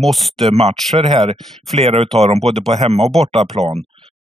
måste-matcher här, flera utav dem, både på hemma och bortaplan.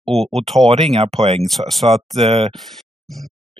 Och, och tar inga poäng. Så, så att eh,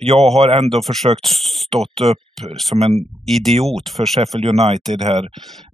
jag har ändå försökt stått upp som en idiot för Sheffield United här.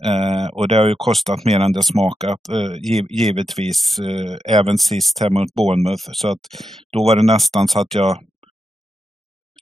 Eh, och det har ju kostat mer än det smakat. Eh, giv, givetvis. Eh, även sist här mot Bournemouth. Så att då var det nästan så att jag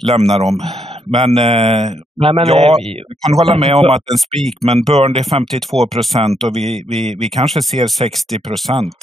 lämnar dem. Men eh, Nej, men, Ja. eh, jag kan hålla med om att en spik, men Burnley 52 procent och vi, vi, vi kanske ser 60 procent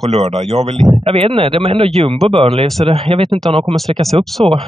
på lördag. Jag vill... jag vet inte, de är ändå jumbo Burnley, så det, jag vet inte om de kommer sträcka sig upp så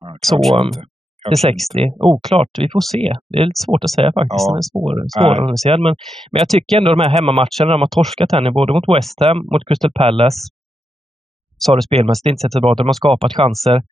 Ja, Så, inte. till Kanske 60. Oklart, vi får se. Det är lite svårt att säga faktiskt. Ja. Den är svår. Men, men jag tycker ändå de här hemmamatcherna, de har torskat här nu, både mot West Ham, mot Crystal Palace, så har det spelmässigt inte sett så bra ut. De har skapat chanser,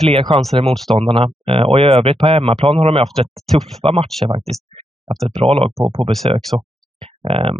fler chanser än motståndarna. Eh, och i övrigt på hemmaplan har de haft rätt tuffa matcher faktiskt. Haft ett bra lag på, på besök. Så. Nej,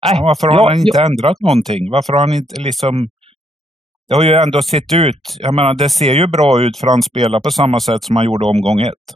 Ja, varför har ja, han inte ändrat någonting? Varför har han inte liksom... Det har ju ändå sett ut... Jag menar, det ser ju bra ut för han spelar på samma sätt som han gjorde omgång ett.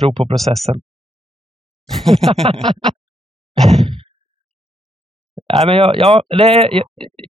tro på processen. Nej, men jag, jag, det,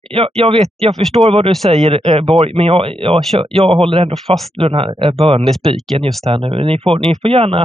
jag, jag, vet, jag förstår vad du säger, eh, Borg, men jag, jag, jag håller ändå fast vid den här eh, Burnley-spiken just här nu. Ni får, ni får gärna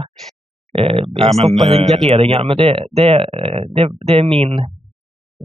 eh, men, stoppa in eh, garderingar, men det, det, det, det, är min,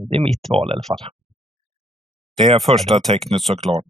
det är mitt val i alla fall. Det är första tecknet såklart.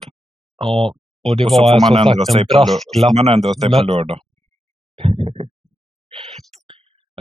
ja, och det och så var får man, som ändra sagt sig en på, lör- brasklapp. får man ändra sig på Men- lördag.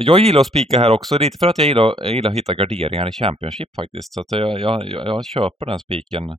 Jag gillar att spika här också, lite för att jag gillar, jag gillar att hitta garderingar i Championship faktiskt. Så att jag, jag, jag, köper den spiken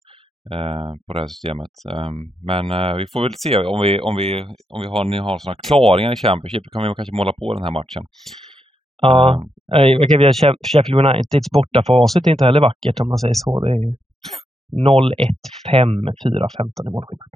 eh, på det här systemet. Ehm, men eh, vi får väl se om vi, om vi, om vi har, ni har sådana klaringar i Championship. Då kan vi kanske måla på den här matchen. Ja, Ehm, eh, okay, vi har Sheff- Sheffield Uniteds bortafacit är inte heller vackert om man säger så. Det är ju 0-1-5, 4-15 i målskillnad.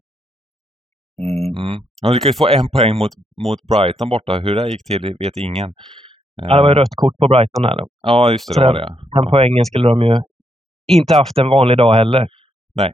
Mm. Mm. De lyckades få en poäng mot, mot Brighton borta. Hur det gick till vet ingen. Ja, det var ju Ehm, rött kort på Brighton här. Då. Ja, just det. Så det var det. Den Ja. poängen skulle de ju inte haft en vanlig dag heller. Nej.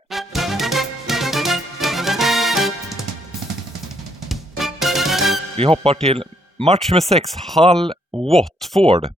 Vi hoppar till match med sex, Hull Watford.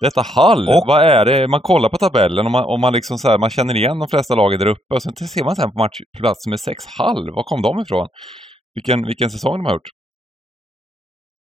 Detta Hull, Och- vad är det? Man kollar på tabellen och man, och man liksom så här, man känner igen de flesta lagen där uppe och sen ser man sen på matchplats med sex Hull. Var kom de ifrån? Vilken, vilken säsong de har gjort?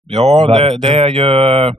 Ja, det, det är ju... Eh,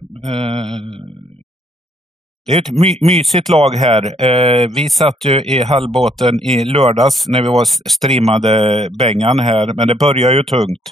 det är ett my, mysigt lag här. Eh, vi satt ju i hallbåten i lördags när vi var streamade Bengan här, men det började ju tungt.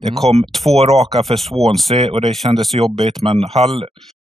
Det Mm. kom två raka för Swansea och det kändes jobbigt, men Hall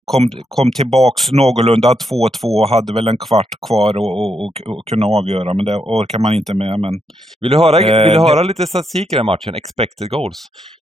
kom, kom tillbaks någorlunda 2-2 hade väl en kvart kvar och, och, och, och kunna avgöra, men det orkar man inte med. Men, Vill du höra, Eh, vill du det- höra lite statistik i den matchen? Expected goals.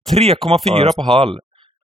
3,4 Ja. på Hall.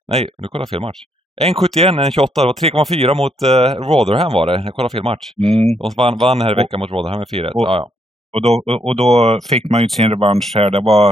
Nej, nu kollar jag fel match. 1,71, 1,28. Det var 3,4 mot uh, Rotherham var det. Jag kollade fel match. mm, De vann, vann här i veckan mot Rotherham med 4-1. och- Ja, ja. och, då, och då fick man ju sin revansch här. Det var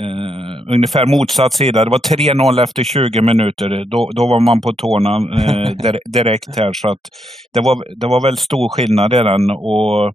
eh, ungefär motsatt sida. Det var 3-0 efter 20 minuter. Då, då var man på tårna eh, dir- direkt här. Så att det, var, det var väl stor skillnad den. Och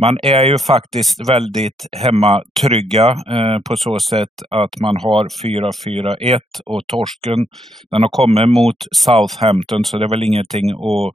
man är ju faktiskt väldigt hemmatrygga eh, på så sätt att man har 4-4-1 och torsken den har kommit mot Southampton så det är väl ingenting att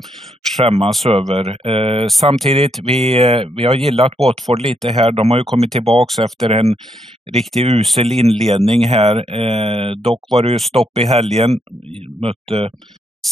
skämmas över. Eh, samtidigt, vi, eh, vi har gillat Watford lite här. De har ju kommit tillbaks efter en riktigt usel inledning här. Eh, dock var det ju stopp i helgen. Mötte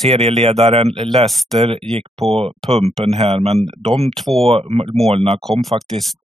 serieledaren Leicester, gick på pumpen här, men de två målen kom faktiskt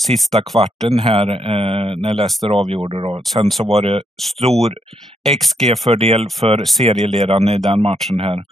sista kvarten här eh, när Leicester avgjorde. Då. Sen så var det stor XG-fördel för serieledaren i den matchen här.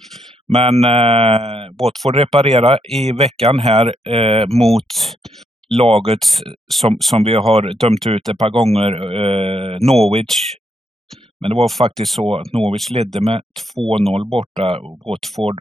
Men eh, Watford reparera i veckan här eh, mot laget som, som vi har dömt ut ett par gånger, eh, Norwich. Men det var faktiskt så att Norwich ledde med 2-0 borta. Watford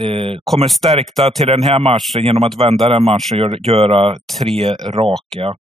eh, kommer stärkta till den här matchen genom att vända den matchen och göra tre raka.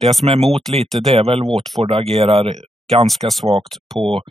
Det som är emot lite, det är väl Watford agerar ganska svagt på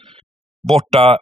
borta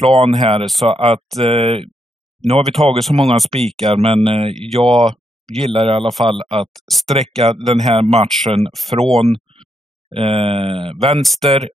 plan här. Så att eh, nu har vi tagit så många spikar, men eh, jag gillar i alla fall att sträcka den här matchen från eh, vänster,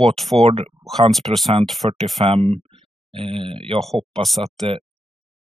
Watford, chansprocent 45. Eh, jag hoppas att det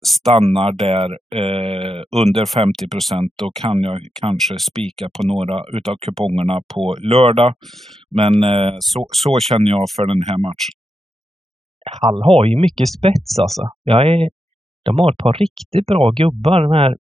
stannar där eh, under 50 procent. Då kan jag kanske spika på några utav kupongerna på lördag. Men eh, så, så känner jag för den här matchen. Hall har ju mycket spets alltså. Jag är, de har ett par riktigt bra gubbar. Den här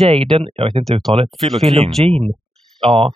Jaden, jag vet inte uttalet. Philogene. Philogene. Ja.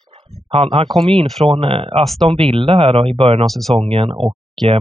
Han, han kom in från eh, Aston Villa här då i början av säsongen och eh,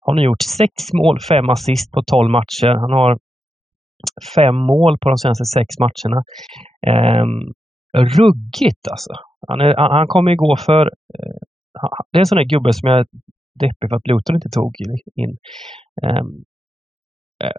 har nu gjort sex mål, fem assist på 12 matcher. Han har fem mål på de senaste sex matcherna. Eh, ruggigt alltså. Han, är, han, han kommer ju gå för... Eh, det är en sån där gubbe som jag är deppig för att Luton inte tog in. Eh,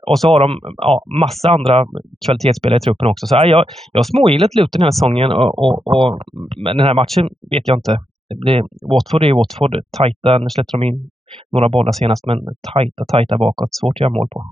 och så har de ja, massa andra kvalitetsspelare i truppen också. Så ja, jag, jag har smågillat Luton den här säsongen och, och, och men den här matchen vet jag inte. Det blir, Watford är ju Watford. Tajta, nu släppte de in några bollar senast, men tajta, tajta bakåt. Svårt att göra mål på.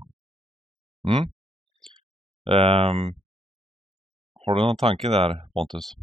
Mm. Ehm, har du någon tanke där, Pontus?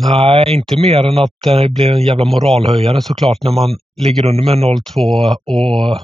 Nej, inte mer än att det blir en jävla moralhöjare såklart när man ligger under med 0-2 och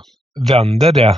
vänder det.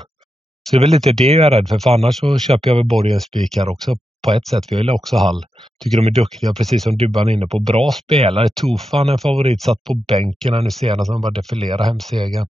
Så det är väl lite det jag är rädd för, för annars så köper jag väl Borgens spikar också på ett sätt. Vi gillar också Hall. Tycker de är duktiga, precis som Dubban är inne på. Bra spelare. Tufan en favorit, satt på bänken här nu senast. Han bara defilera hem segern.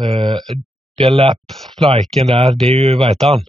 Uh, Delap, striken där, det är ju, vad heter han?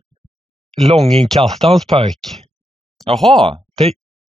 Långinkastarens pojk. Jaha!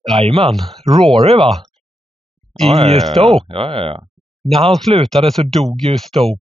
Jajamän. Rory va? I Ja, ja, ja. Stoke. När han slutade så dog ju Stoke eh,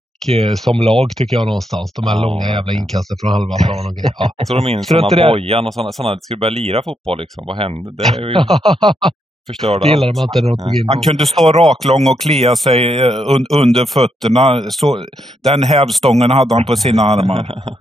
som lag tycker jag någonstans. De här Ja, långa jävla inkasten från halva plan och grejer. Ja. Så de in Tror sådana inte det- Bojan och sådana, sådana, skulle börja lira fotboll liksom. Vad hände? Det är ju förstörda det gillade man inte när de tog in Han kunde stå raklång och klia sig eh, un under fötterna. Så, den hävstången hade han på sina armar.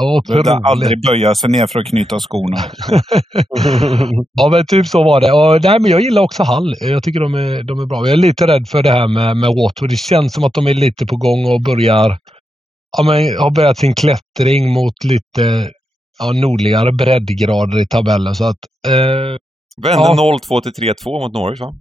Behövde otroligt. aldrig böja sig ner för att knyta skorna. Ja, men typ så var det. Och, nej, men jag gillar också Hall. Jag tycker de är, de är bra. Jag är lite rädd för det här med, med Watford. Det känns som att de är lite på gång och börjar ja, men, har börjat sin klättring mot lite ja, nordligare breddgrader i tabellen. Så att, eh, Vände Ja. 0-2 till 3-2 mot Norwich va?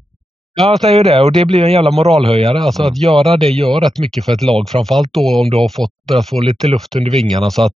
Ja, jag säger ju det. Och det blir en jävla moralhöjare. Alltså Mm. att göra det gör rätt mycket för ett lag. Framförallt då om du har fått, börjat få lite luft under vingarna. Så att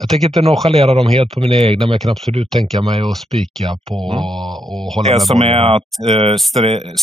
jag tänker inte nonchalera dem helt på mina egna, men jag kan absolut tänka mig att spika på Mm. och hålla Det med som bollen. är att eh, stre-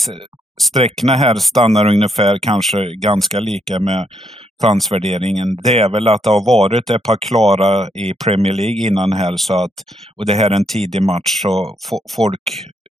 sträckna här stannar ungefär kanske ganska lika med transvärderingen. Det är väl att det har varit ett par klara i Premier League innan här. Så att, och det här är en tidig match så fo- folk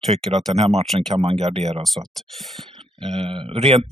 tycker att den här matchen kan man gardera. Så att, eh, rent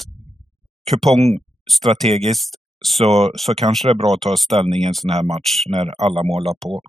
kupongstrategiskt så, så kanske det är bra att ta ställning i en sån här match när alla målar på.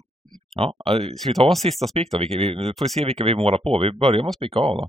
Ja, eh, ska vi ta en sista spik då? Vi, vi får se vilka vi målar på. Vi börjar med att spika av då.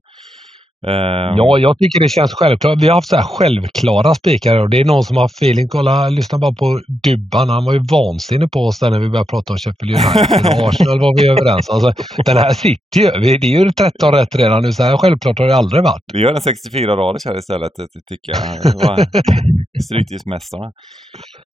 Ehm, Ja, jag tycker det känns självklart. Vi har haft så här självklara spikar och det är någon som har feeling. Kolla, lyssna bara på Dubban. Han var ju vansinnig på oss där när vi började prata om Sheffield United och Arsenal var vi överens. Alltså, den här sitter ju. Vi- Det är ju 13 rätt redan nu. Så här självklart har det aldrig varit. Vi gör en 64 raders här istället, tycker jag. Stryktipsmästarna.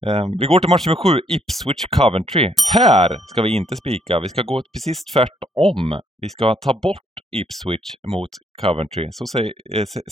Ehm, vi går till match nummer sju, Ipswich Coventry. Här ska vi inte spika, vi ska gå precis tvärtom. Vi ska ta bort Ipswich mot Coventry, så säger,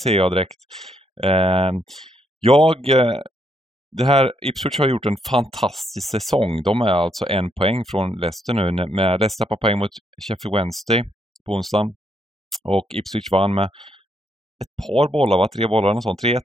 eh, jag direkt. Ehm, jag... Eh, det här, Ipswich har gjort en fantastisk säsong. De är alltså en poäng från Leicester nu. Med Leicester tappar poäng mot Sheffield Wednesday på onsdagen. Och Ipswich vann med ett par bollar, va? Tre bollar eller sånt. 3-1.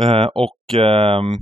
Eh, och ehm,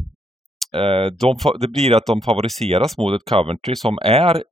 eh, de, det blir att de favoriseras mot ett Coventry som är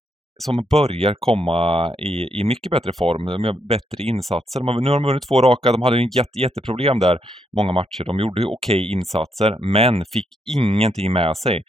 som börjar komma i, i mycket bättre form. De gör bättre insatser. Nu har de vunnit två raka. De hade ju jätte, jätteproblem där många matcher. De gjorde ju okej insatser, men fick ingenting med sig.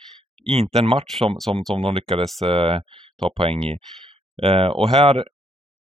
Inte en match som, som, som de lyckades eh, ta poäng i. Eh, och här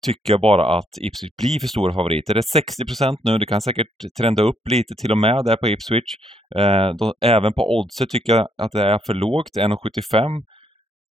tycker jag bara att Ipswich blir för stora favoriter. Det är 60% nu, det kan säkert trenda upp lite till och med där på Ipswich. Eh, då, även på oddset tycker jag att det är för lågt, 1,75.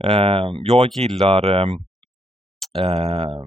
Eh, jag gillar eh, eh,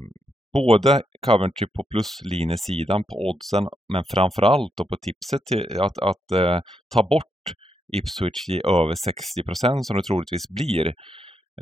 både Coventry på pluslinesidan på oddsen, men framförallt då på tipset till att, att eh, ta bort Ipswich i över 60% som det troligtvis blir.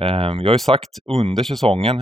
Eh, jag har ju sagt under säsongen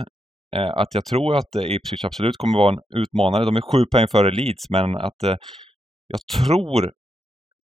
eh, att jag tror att eh, Ipswich absolut kommer vara en utmanare. De är sju poäng före Leeds, men att eh, jag tror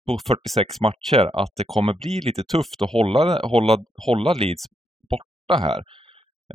på 46 matcher att det kommer bli lite tufft att hålla, hålla, hålla Leeds borta här.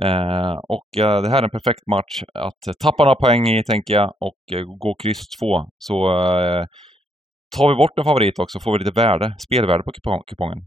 Eh, och eh, det här är en perfekt match att tappa några poäng i, tänker jag, och eh, gå kryss 2. Så eh, tar vi bort en favorit också får vi lite värde, spelvärde på kupong, kupongen.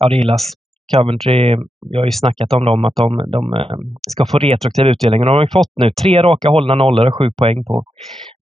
Ja, det gillas. Coventry, vi har ju snackat om dem, att de, de eh, ska få retroaktiv utdelning. Och de har ju fått nu tre raka hållna nollor och sju poäng på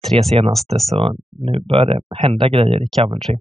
tre senaste. Så nu börjar det hända grejer i Coventry.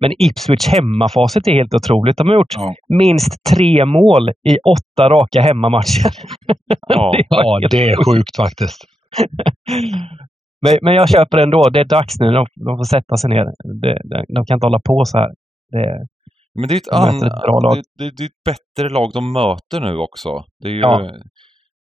Men Ipswich hemmafacit är helt otroligt. De har gjort Ja. minst tre mål i åtta raka hemmamatcher. Ja. Det Ja, det är sjukt faktiskt. men, men jag köper ändå. Det är dags nu. De, de får sätta sig ner. Det, de, de kan inte hålla på så här. Det, Men det är ju ett, De an... ett bra lag. det, det, det är ett bättre lag de möter nu också. Det är ju... Ja.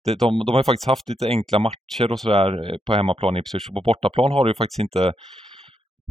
det, de, de har ju faktiskt haft lite enkla matcher och sådär på hemmaplan i Ipswich. På bortaplan har det ju faktiskt inte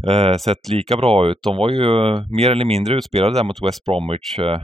eh, sett lika bra ut. De var ju mer eller mindre utspelade där mot West Bromwich. Eh,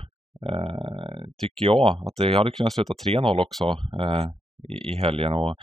eh, tycker jag. Att det hade kunnat sluta 3-0 också eh, i, i helgen. Och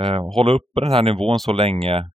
eh, hålla uppe den här nivån så länge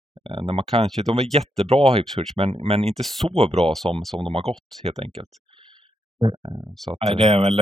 när man kanske, de är jättebra Ipswich men, men inte så bra som, som de har gått helt enkelt. Mm. Så att, Nej, det är väl,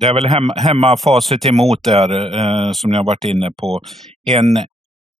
det är väl hem, hemmafacit emot där, eh, som ni har varit inne på. En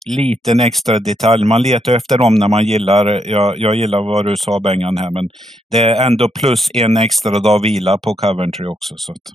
liten extra detalj. Man letar efter dem när man gillar, jag, jag gillar vad du sa Bengan här, men det är ändå plus en extra dag vila på Coventry också. Så att,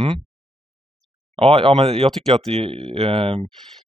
Mm. Ja, ja, men jag tycker att eh,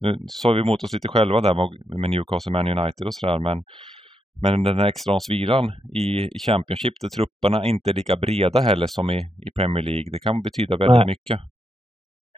nu sa vi emot oss lite själva där med- Newcastle Man United och sådär, men men den här extradagsvilan i, i Championship där trupperna inte är lika breda heller som i, i Premier League, det kan betyda väldigt Nej. mycket.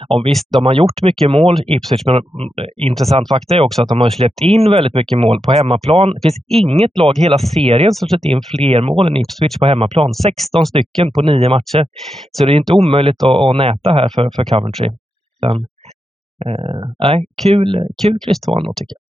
Ja, visst, de har gjort mycket mål, Ipswich, men mm, intressant fakta är också att de har släppt in väldigt mycket mål på hemmaplan. Det finns inget lag i hela serien som släppt in fler mål än Ipswich på hemmaplan. 16 stycken på nio matcher. Så det är inte omöjligt att, att näta här för, för Coventry. Sen, eh, nej, kul, kul kryss tvåan då tycker jag.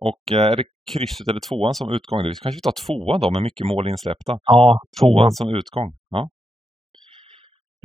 Och eh, är det krysset eller tvåan som utgång? Vi kanske tar tvåan då med mycket mål insläppta. Ja, tvåan. Tvåan som utgång. Ja.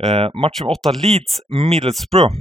Eh, match nummer åtta, Leeds Middlesbrough.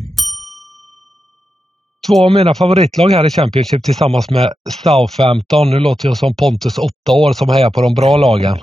Två av mina favoritlag här i Championship tillsammans med Southampton. Nu låter jag som Pontus åtta år som hejar på de bra lagen.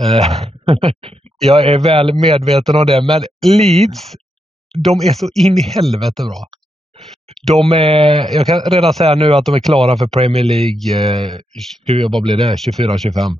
Eh, jag är väl medveten om det, men Leeds, de är så in i helvete bra. De är, jag kan redan säga nu att de är klara för Premier League, eh, 20, vad blir det, 24-25.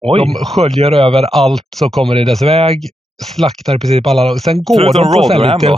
Oj! De sköljer över allt som kommer i dess väg. Slaktar i princip alla. Sen går Förutom de på sen lite...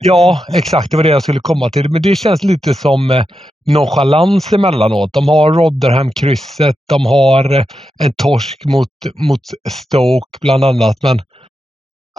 Ja, exakt. Det var det jag skulle komma till. Men det känns lite som eh, nonchalans emellanåt. De har Rotherham-krysset. De har eh, en torsk mot, mot Stoke bland annat. Men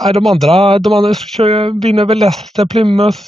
nej, de andra, de andra kör, vinner väl Leicester, Plymouth,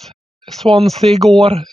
Swansea igår.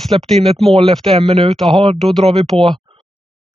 Släppte in ett mål efter en minut. Jaha, då drar vi på.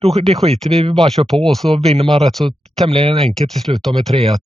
Då, det skiter vi Vi bara kör på och så vinner man rätt så tämligen enkelt till slut med 3-1.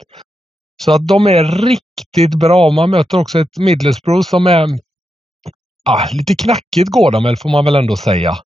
Så att de är riktigt bra. Man möter också ett Middlesbrough som är ah, lite knackigt går de väl får man väl ändå säga.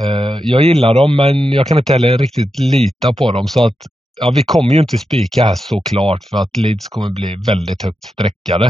Eh, jag gillar dem men jag kan inte heller riktigt lita på dem så att ja, vi kommer ju inte spika här såklart för att Leeds kommer bli väldigt högt sträckade.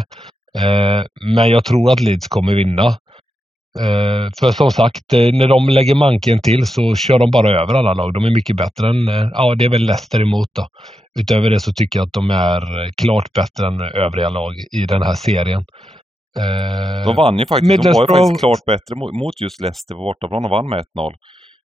Eh, men jag tror att Leeds kommer vinna. Eh, för som sagt, eh, när de lägger manken till så kör de bara över alla lag. De är mycket bättre än, eh, ja det är väl Leicester emot då. Utöver det så tycker jag att de är klart bättre än övriga lag i den här serien. De vann ju faktiskt. De var ju Middlesbrough- faktiskt klart bättre mot, just Leicester på bortaplan och vann med 1-0.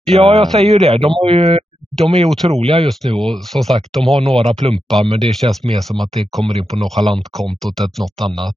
Ja, jag säger ju det. De, har ju, de är otroliga just nu och som sagt, de har några plumpar men det känns mer som att det kommer in på nonchalantkontot än något annat.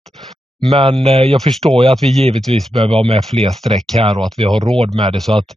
Men eh, jag förstår ju att vi givetvis behöver ha med fler streck här och att vi har råd med det så att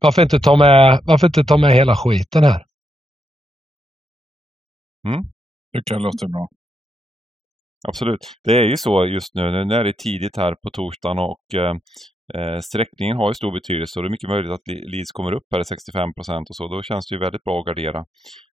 varför inte ta med, varför inte ta med hela skiten här? Mm, tycker jag låter bra. Absolut. Det är ju så just nu. Nu är det tidigt här på torsdagen och eh, eh, sträckningen har ju stor betydelse och det är mycket möjligt att Leeds kommer upp här i 65 procent och så. Då känns det ju väldigt bra att gardera.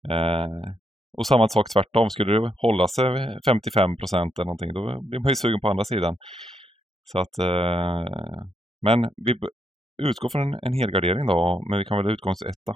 Eh, och samma sak tvärtom. Skulle det hålla sig 55 procent eller någonting, då blir man ju sugen på andra sidan. Så att, eh, men vi utgår från en, en helgardering då, men vi kan väl utgå etta.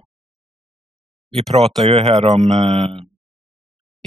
Vi pratar ju här om eh,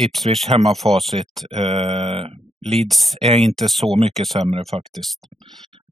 Ipswich hemmafacit. Eh, Leeds är inte så mycket sämre faktiskt.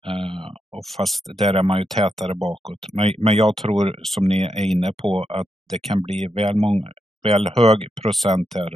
Eh, och fast där är man ju tätare bakåt. Men, men jag tror, som ni är inne på, att det kan bli väl, många, väl hög procent här.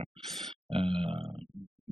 Eh,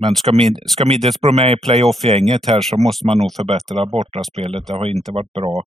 men ska, Mid, ska Middlesbrough med i playoff-gänget här så måste man nog förbättra bortaspelet. Det har inte varit bra.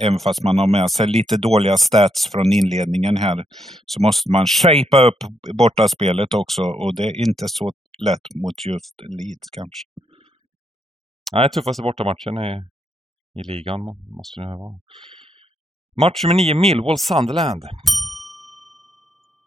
Även fast man har med sig lite dåliga stats från inledningen här så måste man shapea upp bortaspelet också och det är inte så lätt mot just Leeds kanske. Nej, tuffaste bortamatchen i, i ligan måste det vara. Match nummer 9, Millwall-Sunderland.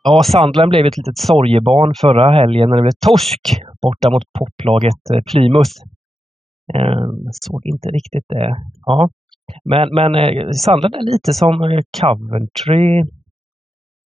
Ja, Sandland blev ett litet sorgebarn förra helgen när det blev torsk borta mot poplaget eh, Plymouth. Ehm, såg inte riktigt det. Ja. Men, men eh, Sandland är lite som eh, Coventry.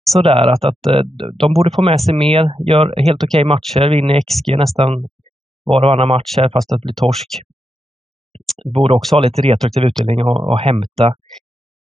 Sådär att, att de borde få med sig mer, gör helt okej matcher, vinner XG nästan var och varannan match här fast att det blir torsk. Borde också ha lite retroaktiv utdelning och, och hämta.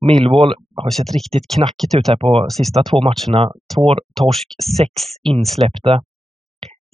Millwall har sett riktigt knackigt ut här på sista två matcherna. Två torsk, sex insläppta.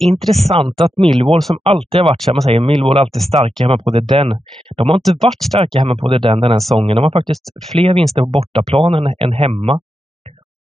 Intressant att Millwall, som alltid har varit så man säger Millwall är alltid starka hemma på det Den. De har inte varit starka hemma på det Den den här säsongen. De har faktiskt fler vinster på bortaplan än, hemma.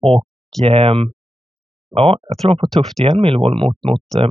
Och eh, ja, jag tror de får tufft igen Millwall mot, mot eh,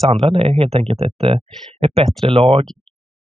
Sandland är helt enkelt ett, eh, ett bättre lag.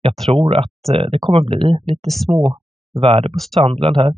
Jag tror att eh, det kommer bli lite små värde på Sandland här.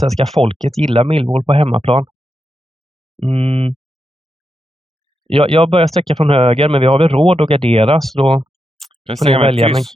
Svenska folket gillar Millwall på hemmaplan. Mm. Jag, jag börjar sträcka från höger, men vi har väl råd att gardera, så då Får ni välja, kryss.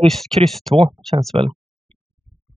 kryss, kryss 2 känns väl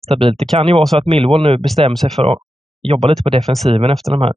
stabilt. Det kan ju vara så att Millwall nu bestämmer sig för att jobba lite på defensiven efter de här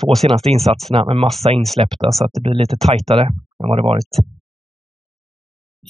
två senaste insatserna med massa insläppta så att det blir lite tajtare än vad det varit.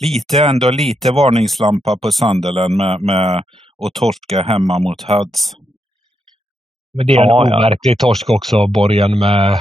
Lite ändå lite varningslampa på Sunderland med, med att torska hemma mot Huds. Men det är en Ja, ja. overklig torsk också, Borgen, med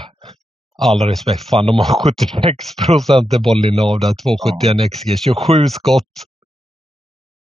all respekt. Fan, de har 76 procent i bollinnehav där. 2,71 XG. 27 skott.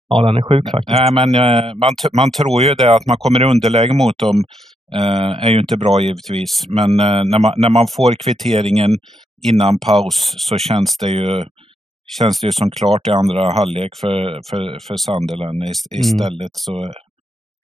Ja, den är sjuk faktiskt. Nej, men eh, man, man tror ju det att man kommer i underläge mot dem eh, är ju inte bra givetvis. Men eh, när, man, när man får kvitteringen innan paus så känns det ju, känns det ju som klart i andra halvlek för, för, för Sunderland. Ist- Mm. Istället så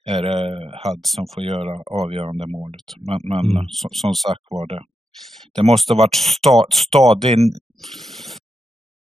är det Hud som får göra avgörande målet. Men, men Mm. som, som sagt var det. Det måste ha varit sta, stadig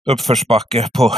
uppförsbacke på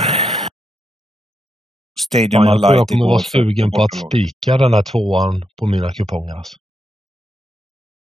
Stadium Ja, jag tror Light jag kommer igår vara sugen på att spika den här tvåan på mina kuponger. Alltså.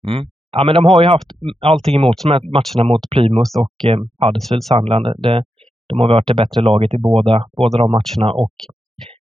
Mm. Ja, men de har ju haft allting emot sig med matcherna mot Plymouth och eh, Huddersfield Sunderland. Det, de har varit det bättre laget i båda, båda de matcherna och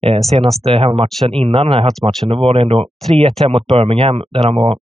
eh, senaste hemmamatchen innan den här Huts-matchen, då var det ändå 3-1 hem mot Birmingham där de var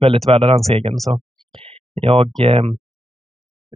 väldigt värda den segern. Så jag... Eh,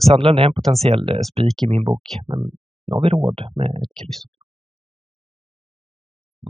Sunderland är en potentiell eh, spik i min bok, men nu har vi råd med ett kryss.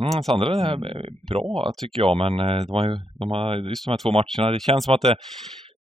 Mm, Sandra är bra tycker jag, men eh, de har ju, de har, just de här två matcherna, det känns som att det,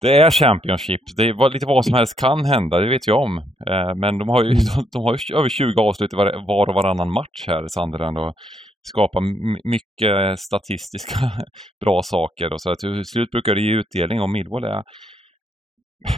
det är Championship. Det är lite vad som helst kan hända, det vet jag om. Eh, men de har ju, de, de har ju över 20 avslut var, var och varannan match här, Sunderland, och skapar mycket statistiska bra saker. Och så att till slut brukar det ge utdelning och Millwall är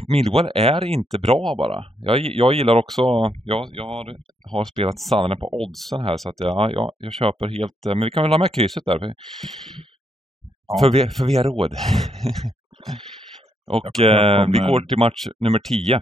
Millwall är inte bra bara. Jag, jag gillar också, jag, jag har, har spelat Sunderland på oddsen här så att jag, jag, jag köper helt, men vi kan väl ha med krysset där. För, ja. för, vi, för vi har råd. Och eh, vi går till match nummer 10.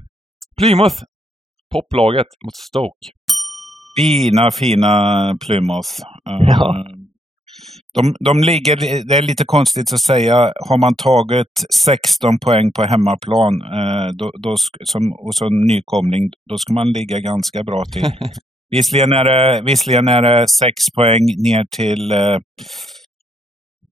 Plymouth! Poplaget mot Stoke. Fina, fina Plymouth. Ja. Uh, de, de ligger, det är lite konstigt att säga, har man tagit 16 poäng på hemmaplan eh, då, då, som, och så nykomling, då ska man ligga ganska bra till. visserligen, är det, visserligen är det 6 poäng ner till eh,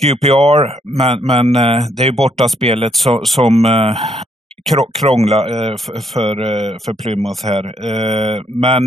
QPR, men, men eh, det är ju bortaspelet som, eh, som krånglar eh, för, för, för Plymouth här. Men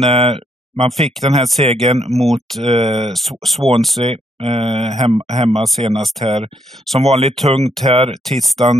man fick den här segern mot Swansea hemma senast här. Som vanligt tungt här. Tisdagen,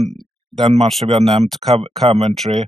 den matchen vi har nämnt, Coventry.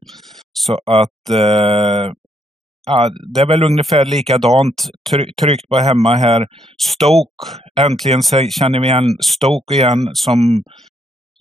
Så att ja, det är väl ungefär likadant. tryckt på hemma här. Stoke, äntligen känner vi igen Stoke igen som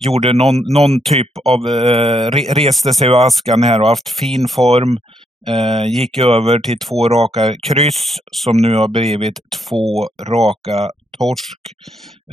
gjorde någon, någon typ av, eh, reste sig ur askan här och haft fin form. Eh, gick över till två raka kryss som nu har blivit två raka torsk.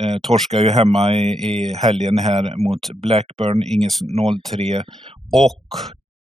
Eh, torskar ju hemma i, i helgen här mot Blackburn, Inges 0-3. Och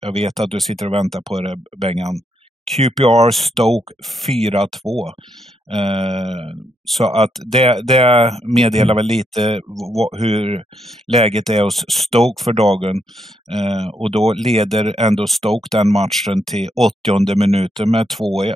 jag vet att du sitter och väntar på det Bengan. QPR Stoke 4-2. Eh, så att det, det meddelar väl lite hur läget är hos Stoke för dagen. Eh, och då leder ändå Stoke den matchen till 80 minuten med 2-1.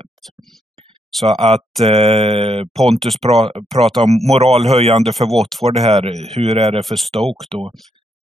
Så att eh, Pontus pra, pratar om moralhöjande för Watford här. Hur är det för Stoke då?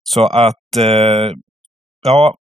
Så att, eh, ja,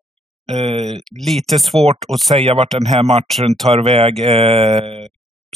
eh, lite svårt att säga vart den här matchen tar väg eh,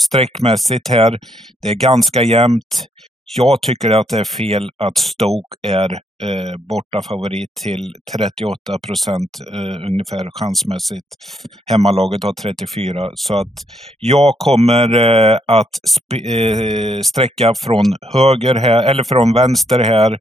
sträckmässigt här. Det är ganska jämnt. Jag tycker att det är fel att Stoke är eh, borta favorit till 38 procent eh, ungefär chansmässigt. Hemmalaget har 34. Så att jag kommer eh, att eh, sträcka från höger här, eller från vänster här.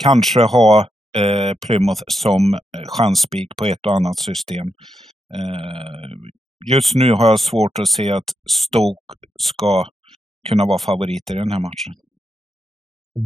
Kanske ha eh, Plymouth som eh, chansspik på ett och annat system. Eh, just nu har jag svårt att se att Stoke ska kunna vara favoriter i den här matchen.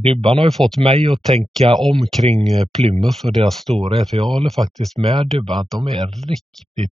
Dybban har ju fått mig att tänka om kring eh, Plymouth och deras storhet. För jag håller faktiskt med Dybban att de är riktigt...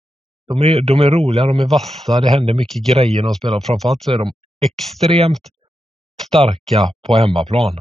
De är, de är roliga, de är vassa, det händer mycket grejer när de spelar. Framförallt så är de extremt starka på hemmaplan.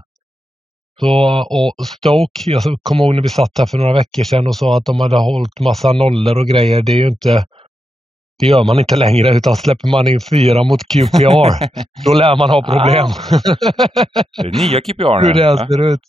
Så, och Stoke, jag kommer ihåg när vi satt här för några veckor sedan och sa att de hade hållit massa nollor och grejer. Det är ju inte det gör man inte längre utan släpper man in fyra mot QPR, då lär man ha problem. det är nya QPR nu. Hur det ser ut.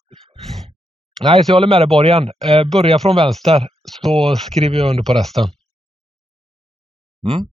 Nej, så jag håller med dig Borgen. Eh, börja från vänster så skriver jag under på resten. Mm.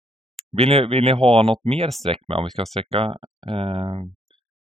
Vill, ni, vill ni ha något mer streck med? Om vi ska sträcka... Eh,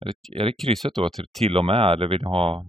är, det, är det krysset då till, till och med? Eller vill ni ha...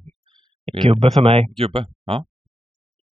Vill, gubbe för mig. Gubbe, ja.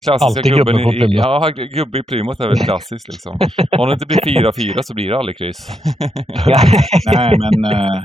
Klassiska Alltid gubben gubbe på Plymouth. Ja, gubbe i Plymouth är väl klassiskt liksom. Om det inte blir 4-4 så blir det aldrig kryss. Nej, men äh,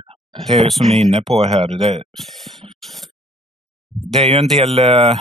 det är ju som ni är inne på här. Det, det är ju en del... Äh,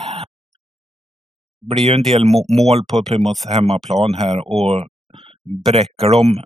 blir ju en del mål på Plymouth hemmaplan här och bräcker de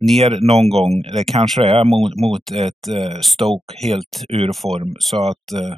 ner någon gång, det kanske är mot, mot ett eh, Stoke helt ur form. Så att eh,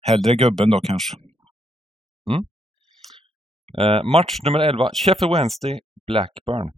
hellre gubben då kanske. Mm. Eh, match nummer 11, Sheffield Wednesday, Blackburn.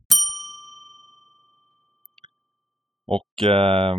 Och eh,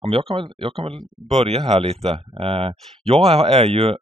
jag, kan väl, jag kan väl börja här lite. Eh, jag är ju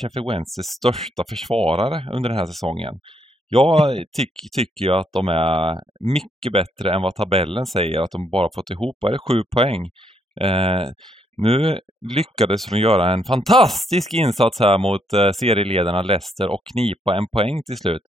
Sheffield Wednesdays största försvarare under den här säsongen. Jag tyck, tycker ju att de är mycket bättre än vad tabellen säger att de bara fått ihop, vad är det, sju poäng. Eh, nu lyckades de göra en fantastisk insats här mot eh, serieledarna Leicester och knipa en poäng till slut.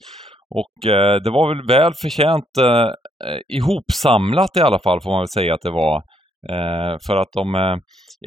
Och eh, det var väl väl förtjänt eh, eh ihopsamlat i alla fall får man väl säga att det var. Eh, för att de, eh,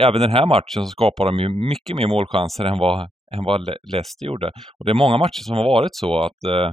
även den här matchen så skapar de ju mycket mer målchanser än vad, än vad Leicester gjorde. Och det är många matcher som har varit så att eh,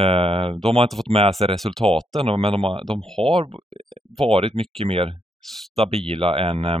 eh de har inte fått med sig resultaten men de har, de har varit mycket mer stabila än, eh,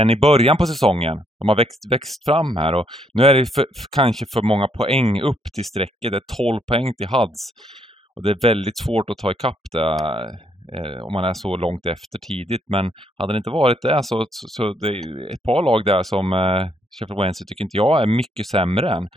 än i början på säsongen. De har växt, växt fram här och nu är det för, kanske för många poäng upp till strecket. Det är 12 poäng till Hads. Och det är väldigt svårt att ta ikapp det eh, eh, om man är så långt efter tidigt. Men hade det inte varit det så, så, så det är ett par lag där som eh, Sheffield Wednesday tycker inte jag är mycket sämre än.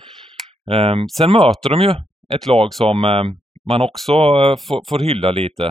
Eh, sen möter de ju ett lag som eh, man också eh, får, får hylla lite.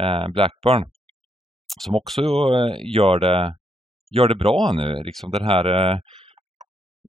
Eh, Blackburn. Som också eh, gör det gör det bra nu. Liksom den här eh,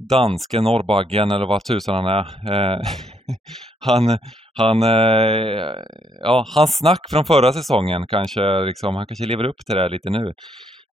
danske norrbaggen eller vad tusan han är. Eh, han, han, eh, ja, hans snack från förra säsongen kanske, liksom, han kanske lever upp till det lite nu.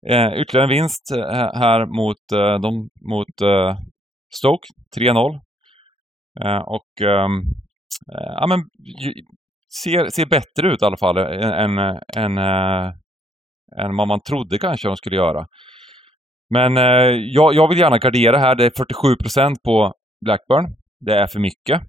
Eh, ytterligare en vinst eh, här mot, eh, de, mot eh, Stoke, 3-0. Eh, och ehm, eh, ja men ser, ser bättre ut i alla fall än, än, eh, än, än vad man trodde kanske de skulle göra. Men eh, jag, jag, vill gärna gardera här. Det är 47 procent på Blackburn. Det är för mycket.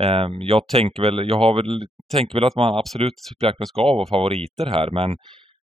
Eh, jag tänker väl, jag har väl, tänker väl att man absolut, Blackburn ska vara favoriter här, men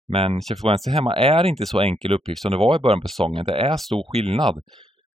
men Sheffield Wednesday hemma är inte så enkel uppgift som det var i början på säsongen. Det är stor skillnad.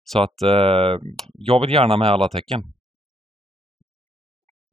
Så att eh, jag vill gärna med alla tecken.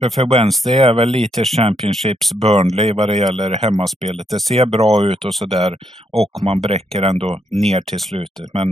För Wednesday är väl lite Championships Burnley vad det gäller hemmaspelet. Det ser bra ut och sådär och man bräcker ändå ner till slutet. Men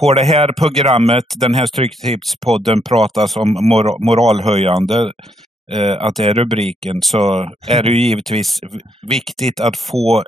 får det här programmet, den här Stryktipspodden pratas om mor moralhöjande, eh, att det är rubriken, så är det ju givetvis viktigt att få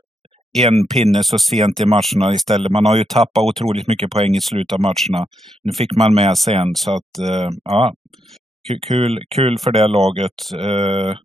en pinne så sent i matcherna istället. Man har ju tappat otroligt mycket poäng i slutet av matcherna. Nu fick man med sig en, så att eh, ja, kul, kul för det laget. Eh,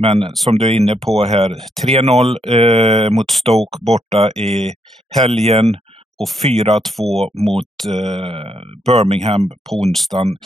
men som du är inne på här, 3-0 eh, mot Stoke borta i helgen och 4-2 mot eh, Birmingham på onsdagen.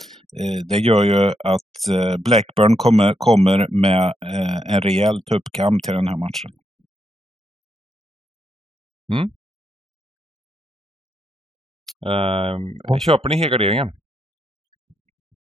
det gör ju att Blackburn kommer, kommer med en rejäl tuppkamp till den här matchen. Mm. Uh, köper ni helgarderingen?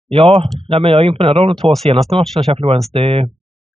Ja, nej, men jag är imponerad av de två senaste matcherna Sheffield Wednesday.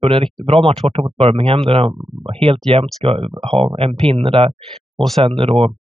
Det en riktigt bra match borta mot Birmingham där de helt jämnt ska ha en pinne där. Och sen då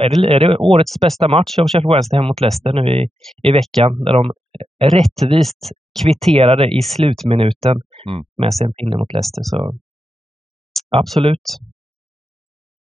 är det, är det årets bästa match av Sheffield Wednesday hemma mot Leicester nu i, i veckan där de rättvist kvitterade i slutminuten mm. med sig en pinne mot Leicester. Så absolut.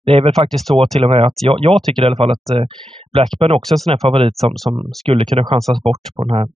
Det är väl faktiskt så till och med att jag, jag tycker i alla fall att eh, Blackburn är också en sån här favorit som, som skulle kunna chansas bort på den här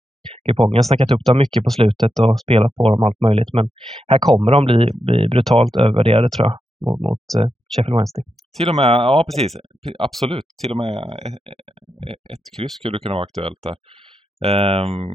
kupongen. Jag har snackat upp dem mycket på slutet och spelat på dem allt möjligt. Men här kommer de bli, bli brutalt övervärderade tror jag mot, mot Sheffield Wednesday. Till och med, ja precis, absolut. Till och med eh, eh, ett kryss skulle kunna vara aktuellt där. Um,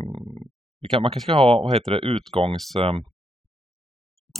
kan, man kanske ska ha, vad heter det, utgångs... Um,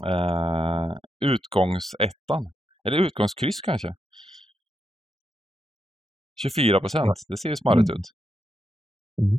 uh, utgångsettan. Eller utgångskryss kanske? 24 procent, det ser ju smarrigt mm. ut.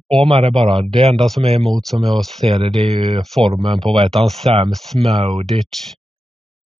På med det bara. Det enda som är emot som jag ser det, det är ju formen på vad heter han? Sam Smodic.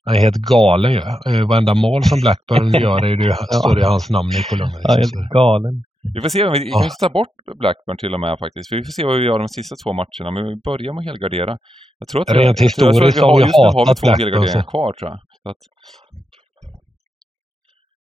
Han är helt galen ju. Ja. Varenda mål som Blackburn gör är det, ja. står det hans namn i kolumnen. Ja, helt galen. Vi får se, vi kan ta bort Blackburn till och med faktiskt. Vi får se vad vi gör de sista två matcherna, men vi börjar med att helgardera. Jag tror att Rent vi, historiskt jag tror att vi har, har vi två helgarderingar kvar tror jag. Så att,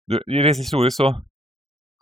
du, rent historiskt så...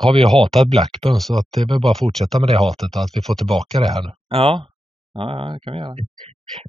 Har vi hatat Blackburn så att det är väl bara att fortsätta med det hatet och att vi får tillbaka det här nu. Ja, ja det kan vi göra.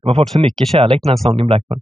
De har fått för mycket kärlek den här säsongen, Blackburn.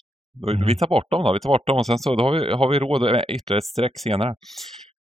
Vi tar bort dem då. Vi tar bort dem och sen så då har vi, har vi råd med ytterligare ett streck senare.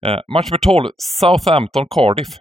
Eh, match nummer 12, Southampton-Cardiff.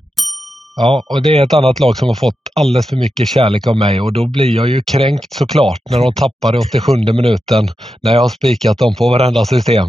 Ja, och det är ett annat lag som har fått alldeles för mycket kärlek av mig och då blir jag ju kränkt såklart när de tappar i 87 minuten när jag har spikat dem på varenda system.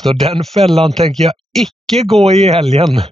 Så den fällan tänker jag icke gå i helgen.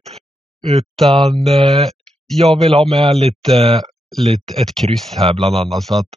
Utan eh, jag vill ha med lite, lite ett kryss här bland annat. För att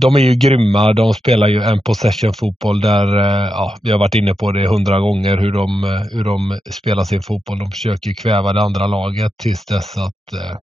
de är ju grymma. De spelar ju en possession-fotboll där, eh, ja, vi har varit inne på det hundra gånger hur de, eh, hur de spelar sin fotboll. De försöker kväva det andra laget tills dess att eh,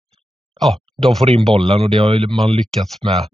ja, de får in bollen och det har man lyckats med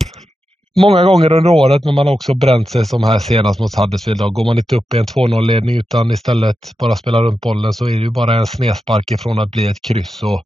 många gånger under året, men man har också bränt sig som här senast mot Huddersfield. Går man inte upp i en 2-0-ledning utan istället bara spelar runt bollen så är det ju bara en snedspark ifrån att bli ett kryss. Och,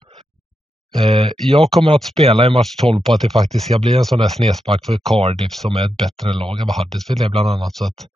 eh, jag kommer att spela i match 12 på att det faktiskt ska bli en sån där snedspark för Cardiff som är ett bättre lag än vad Huddersfield är bland annat. Så att,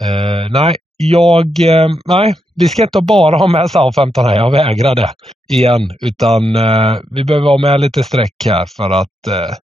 eh, nej, jag, eh, nej, vi ska inte bara ha med Southampton här. Jag vägrar det igen. Utan eh, vi behöver ha med lite streck här för att eh,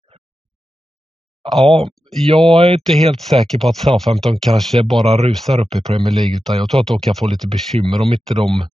Ja, jag är inte helt säker på att Southampton kanske bara rusar upp i Premier League. Utan jag tror att de kan få lite bekymmer om inte de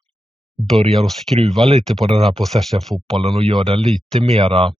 börjar att skruva lite på den här possession-fotbollen och gör den lite mera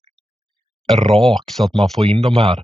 rak så att man får in de här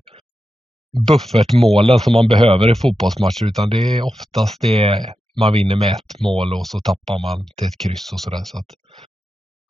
buffertmålen som man behöver i fotbollsmatcher. Utan det är oftast det man vinner med ett mål och så tappar man till ett kryss och sådär. Så att,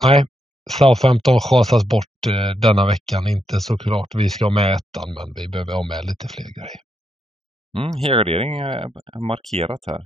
nej, Southampton chasas bort eh, denna veckan. Inte såklart vi ska ha med ettan, men vi behöver ha med lite fler grejer. Mm, helgardering är markerat här.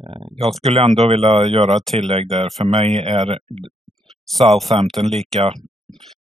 Eh, Jag skulle ändå vilja göra ett tillägg där. För mig är Southampton lika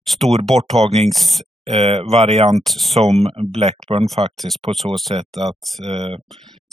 stor borttagningsvariant eh, som Blackburn faktiskt på så sätt att eh,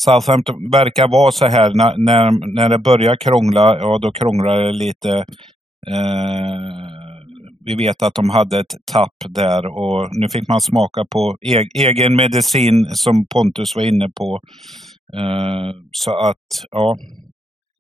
Southampton verkar vara så här när, när, när det börjar krångla, ja då krånglar det lite. Eh, vi vet att de hade ett tapp där och nu fick man smaka på e-, egen medicin som Pontus var inne på. Eh, så att, ja.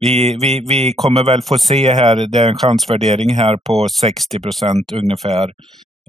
Vi, vi, vi kommer väl få se här, det är en chansvärdering här på 60 procent ungefär.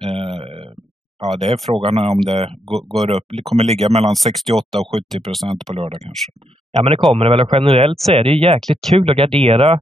Eh, Ja, det är frågan om det går upp. Det kommer ligga mellan 68 och 70 procent på lördag kanske. Ja, men det kommer det väl. Generellt så är det ju jäkligt kul att gardera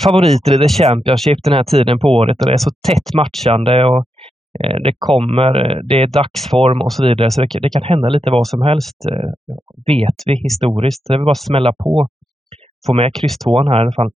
favoriter i The Championship den här tiden på året. Och det är så tätt matchande och eh, det kommer, det är dagsform och så vidare. Så det, kan hända lite vad som helst. Eh, vet vi historiskt. Det är väl bara att smälla på. Få med kryss här i alla fall.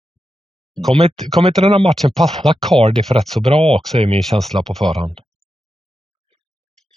Kommer kommer inte den här matchen passa Cardiff rätt så bra också, är min känsla på förhand.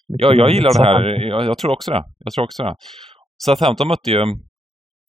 Ja, jag gillar det här. Jag, jag, tror också det. Jag tror också det. Southampton mötte ju,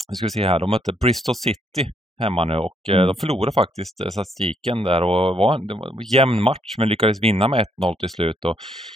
nu ska vi se här, de mötte Bristol City hemma nu och eh, mm. de förlorade faktiskt eh, statistiken där och var en, det var en jämn match men lyckades vinna med 1-0 till slut. Och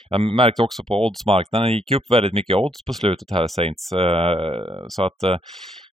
jag märkte också på oddsmarknaden, det gick upp väldigt mycket odds på slutet här Saints. Eh, så att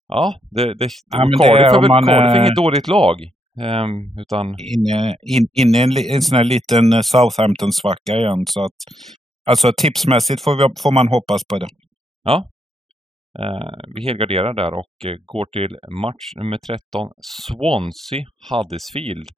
ja, det, det, ja, Cardiff, det Cardiff är inget dåligt lag. Um, utan... Inne in, in, in, en, en sån här liten Southampton-svacka igen. Så att Alltså tipsmässigt får, vi, får man hoppas på det. Ja. Eh, vi helgarderar där och eh, går till match nummer 13. Swansea Huddersfield.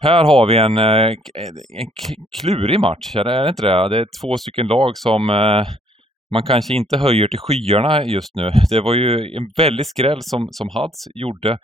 Här har vi en, eh, eh, en klurig match, är det inte det? Det är två stycken lag som man kanske inte höjer till skyarna just nu. Det var ju en väldig skräll som, som Hads gjorde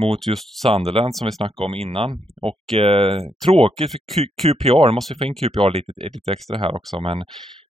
mot just Sunderland som vi snackade om innan. Och eh, tråkigt för Q QPR, måste vi få in QPR lite, lite extra här också, men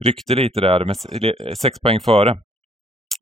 ryckte lite där med sex poäng före.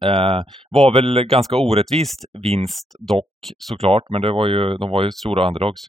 Eh, var väl ganska orättvist vinst dock såklart, men det var ju, de var ju stora underdogs.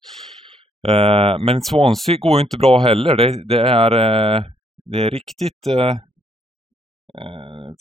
Eh, men Swansea går ju inte bra heller. Det, det är, eh, det är riktigt eh, eh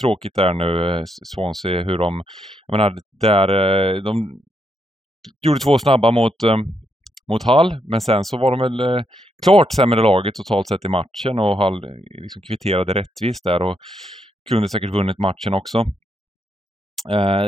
tråkigt där nu, eh, Swansea, hur de... Jag menar, där eh, de gjorde två snabba mot, eh, mot Hall, men sen så var de väl klart sämre laget totalt sett i matchen och Hall liksom kvitterade rättvist där och kunde säkert vunnit matchen också.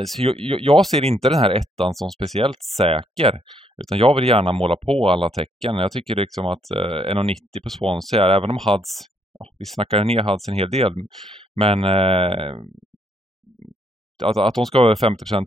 Så jag, ser inte den här ettan som speciellt säker. Utan jag vill gärna måla på alla tecken. Jag tycker liksom att 1,90 på Swansea, även om Hads, vi snackar ner Hads en hel del, men eh, att, att de ska vara 50%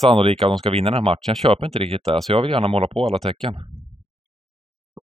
sannolika att de ska vinna den här matchen. Jag köper inte riktigt det, så jag vill gärna måla på alla tecken.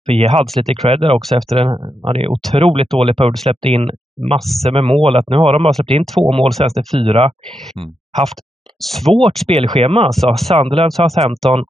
Vi ger Hads lite cred där också efter den. Han är otroligt dålig period. Släppte in massor med mål. Att nu har de bara släppt in två mål senaste fyra. Mm. Haft svårt spelschema alltså. Sunderland, Southampton,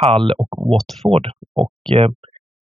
Hull och Watford. Och eh,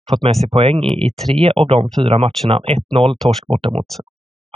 fått med sig poäng i, i, tre av de fyra matcherna. 1-0 torsk borta mot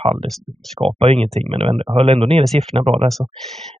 Hall skapar ju ingenting, men höll ändå nere siffrorna bra där. Så,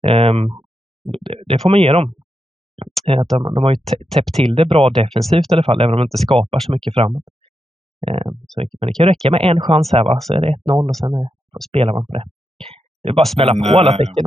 um, det, det, får man ge dem. Eh, Att de, de har ju tä- täppt till det bra defensivt i alla fall, även om de inte skapar så mycket framåt. Eh, Så, men det kan ju räcka med en chans här, va? så är det 1-0 och sen eh, spelar man på det. Det är bara att smälla Men, på alla eh, tecken.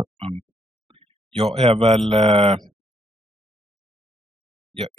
Jag är väl...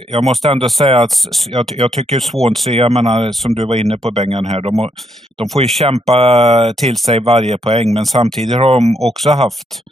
Jag, måste ändå säga att jag, jag tycker Swansea, jag menar som du var inne på Bengan här, de, de får ju kämpa till sig varje poäng, men samtidigt har de också haft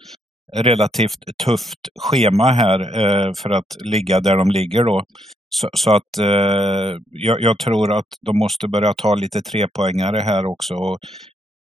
relativt tufft schema här eh, för att ligga där de ligger då. Så, så att eh, jag, jag tror att de måste börja ta lite trepoängare här också. Och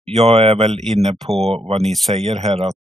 jag är väl inne på vad ni säger här att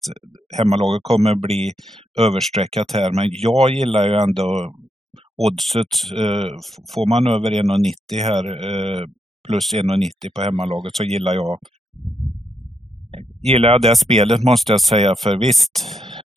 hemmalaget kommer bli överstreckat här. Men jag gillar ju ändå oddset. Eh, får man över 1,90 här eh, plus 1,90 på hemmalaget så gillar jag gillar jag det spelet måste jag säga. För visst,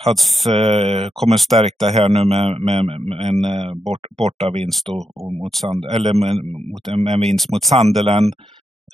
Hads eh, kommer stärkta här nu med, med, med en eh, bort, bortavinst och, och mot Sand, eller med, mot en, en vinst mot Sunderland.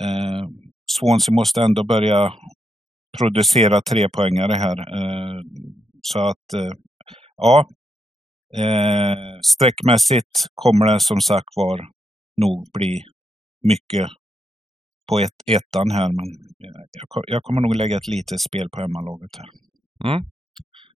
Eh, Swansea måste ändå börja producera trepoängare här. Eh, så att, eh, ja. Eh, streckmässigt kommer det som sagt var nog bli mycket på ett, ettan här. Men jag, jag kommer nog lägga ett litet spel på hemmalaget här. Mm.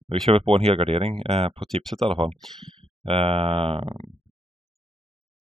Vi kör väl på en helgardering eh, på tipset i alla fall. Eh,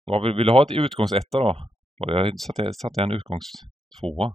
vad vill, vill du ha ett utgångsetta då? Jag satte, satte en utgångstvåa.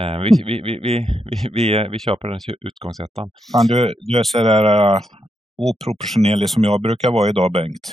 Eh, vi, vi, vi, vi, vi, vi, vi köper den utgångsettan. Fan, du, du är sådär uh, oproportionerlig som jag brukar vara idag Bengt.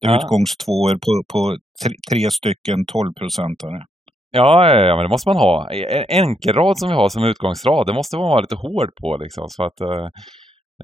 Ja. Utgångstvåor på, på tre, tre stycken 12-procentare. Ja, ja, ja, men det måste man ha. En enkelrad som vi har som utgångsrad, det måste man vara lite hård på liksom. Så att, eh,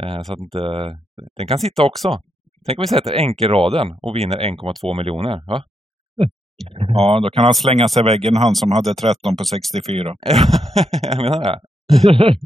eh, så att inte... Den kan sitta också. Tänk om vi sätter enkelraden och vinner 1,2 miljoner. Va? Ja, då kan han slänga sig i väggen, han som hade 13 på 64. jag menar det. Det är,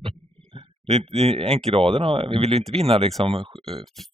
det är enkelraden vi vill ju inte vinna liksom eh,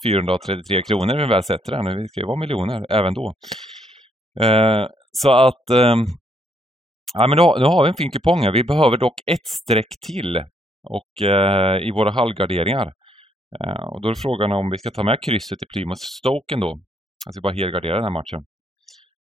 433 kronor när vi väl sätter den. Det ska ju vara miljoner även då. Eh, så att... Eh, ja, men då, nu har vi en fin kupong här. Vi behöver dock ett streck till och, eh, i våra halvgarderingar. Eh, och då är frågan om vi ska ta med krysset i Plymouth Stoke ändå. Alltså bara helgardera den här matchen.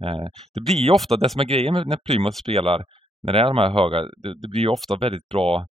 Eh, det blir ju ofta, det som är grejen med när Plymouth spelar, när det är de här höga, det, det blir ju ofta väldigt bra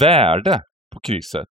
värde på krysset.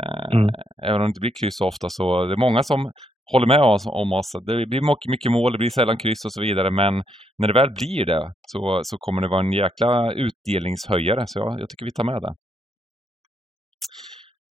Eh, Mm. Även om det inte blir kryss så ofta så det är många som håller med oss om oss. Det blir mycket, mycket mål, det blir sällan kryss och så vidare. Men när det väl blir det så, så kommer det vara en jäkla utdelningshöjare. Så jag, jag tycker vi tar med det.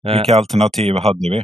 Eh, Vilka alternativ hade vi?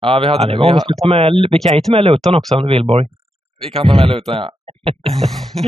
ja, vi, hade, Ja, det vi, var, vi, skulle ta med, vi kan ju ta med Luton också om du vill Borg. Vi kan ta med Luton, ja.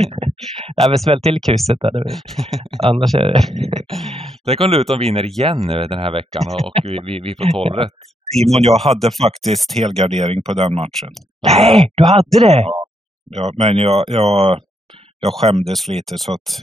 Nej, men sväll till krysset där. Det- Annars är det... Tänk om Luton vinner igen nu den här veckan och, och vi, vi, vi får 12 rätt. Simon, jag hade faktiskt helgardering på den matchen. Nej, du hade det! Ja, men jag, jag, jag skämdes lite så att...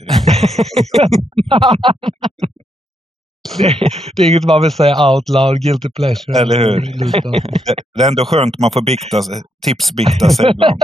Det, det är inget man vill säga out loud, guilty pleasure. Eller hur? Det, det är ändå skönt man får bikta, tipsbikta sig ibland.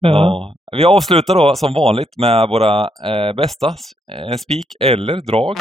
ja. Ja. Vi avslutar då som vanligt med våra eh, bästa eh, spik eller drag.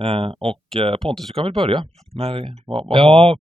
Eh, och eh, Pontus, du kan väl börja? Med, vad, vad, Ja,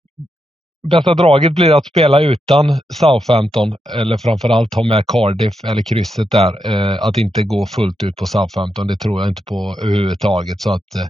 bästa draget blir att spela utan Southampton eller framförallt ha med Cardiff eller krysset där. Eh, att inte gå fullt ut på Southampton, det tror jag inte på överhuvudtaget. Så att eh,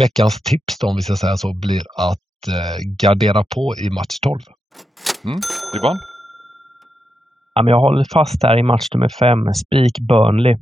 veckans tips då, om vi ska säga så, blir att eh, gardera på i match 12. Johan? Ja, men jag håller fast här i match nummer fem. Spik Burnley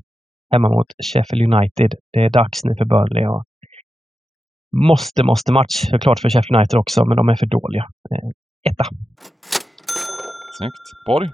hemma mot Sheffield United. Det är dags nu för Burnley. Och måste, måste match. Såklart för Sheffield United också, men de är för dåliga. Eh, etta. Snyggt. Borg?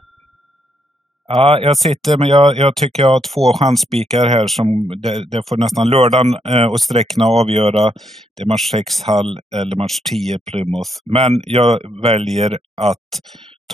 Ja, jag sitter, men jag, jag tycker jag har två chansspikar här som det, det får nästan lördagen eh, och sträckna avgöra. Det är match 6 Hall eller match 10 Plymouth. Men jag väljer att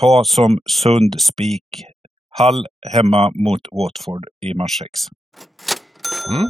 ta som sund spik Hall hemma mot Watford i match 6. Mm.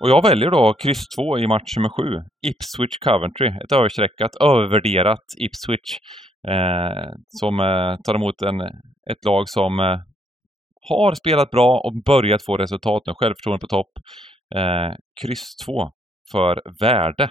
Och jag väljer då kryss 2 i match nummer 7. Ipswich Coventry. Ett överstreckat, övervärderat Ipswich. Eh, som eh, tar emot en, ett lag som eh, har spelat bra och börjat få resultat nu. Självförtroende på topp. Eh, kryss 2 för värde.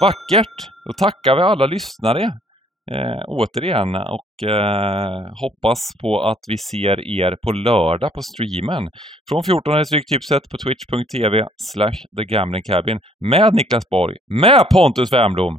Vackert! Då tackar vi alla lyssnare eh, återigen och eh, hoppas på att vi ser er på lördag på streamen. Från 14 är Stryktipset på twitch.tv slash thegamblingcabin med Niklas Borg, med Pontus Wernbloom.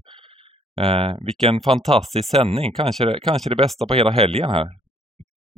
Eh, vilken fantastisk sändning, kanske, det- kanske det bästa på hela helgen här.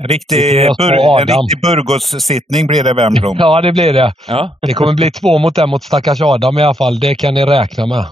En riktig, bur, en riktig Burgos-sittning blir det, Wernbloom. Ja, det blir det. Ja, Det kommer bli två mot en mot stackars Adam i alla fall. Det kan ni räkna med.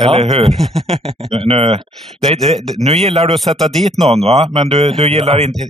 Eller Ja. hur? nu, det, det, nu gillar du att sätta dit någon, va? Men du, du gillar inte,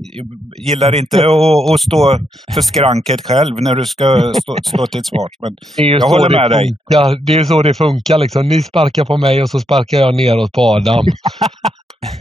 gillar inte att, att stå för skranket själv när du ska stå, stå till svars. Men Det är ju Jag så håller det med dig. funkar. Det är så det funkar liksom. Ni sparkar på mig och så sparkar jag neråt på Adam.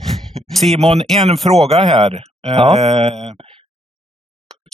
Simon, en fråga här. Ja. Eh,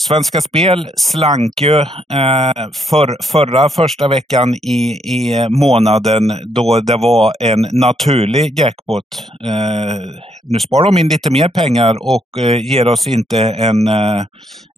Svenska Spel slank ju eh, för, förra första veckan i, i månaden då det var en naturlig jackpot. Eh, nu sparar de in lite mer pengar och eh, ger oss inte en, eh,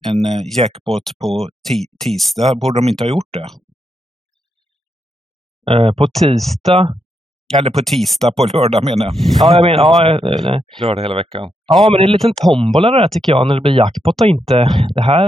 en jackpot på ti tisdag. Borde de inte ha gjort det? Eh, på tisdag. Eller på tisdag, på lördag menar jag. Ja, jag menar, ja, eh, lördag hela veckan. ja, men det är en liten tombola det där tycker jag, när det blir jackpot och inte. Det här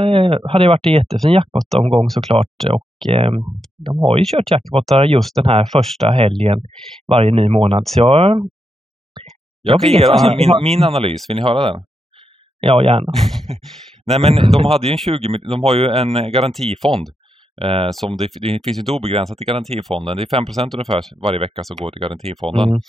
hade ju varit en jättefin jackpot-omgång såklart. Och eh, de har ju kört jackpotar just den här första helgen varje ny månad. Så jag, Jag, Jag kan vet ge er ana- min, min analys, vill ni höra den? ja gärna. Nej men de hade ju en 20 mil- de har ju en garantifond. Eh, som det, det finns ju inte obegränsat i garantifonden. Det är 5% ungefär varje vecka som går till garantifonden. Mm.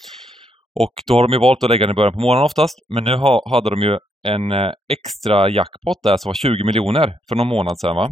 Och då har de ju valt att lägga den i början på morgonen oftast. Men nu ha, hade de ju en eh, extra jackpot där som var 20 miljoner för någon månad sedan va?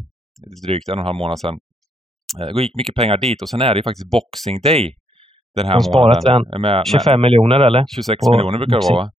Drygt en och en halv månad sedan. Eh, Det gick mycket pengar dit och sen är det ju faktiskt Boxing Day den här De sparat månaden. Med, med 25 miljoner eller? 26 på miljoner brukar det vara va?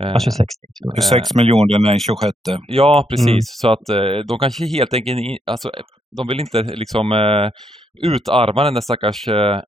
Eh, Ja, 26. 26 miljoner den 26. Ja, precis. Mm. Så att eh, de kanske helt enkelt, alltså, de vill inte liksom eh, utarma den där stackars eh,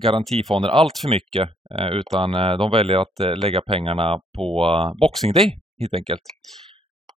garantifonden allt för mycket. Eh, utan de väljer att lägga pengarna på Boxing Day, helt enkelt.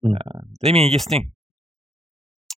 Mm. Det är min gissning.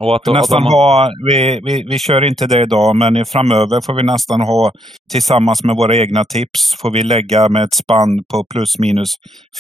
Och att, att nästan de, ha, vi, vi, vi kör inte det idag, men framöver får vi nästan ha tillsammans med våra egna tips får vi lägga med ett spann på plus minus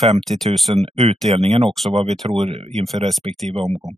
50 000 utdelningen också, vad vi tror inför respektive omgång.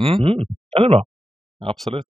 mm, Mm, det är bra. Absolut.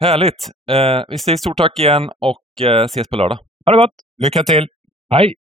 Härligt! Eh, vi säger stort tack igen och eh, ses på lördag. Ha det gott! Lycka till! Hej!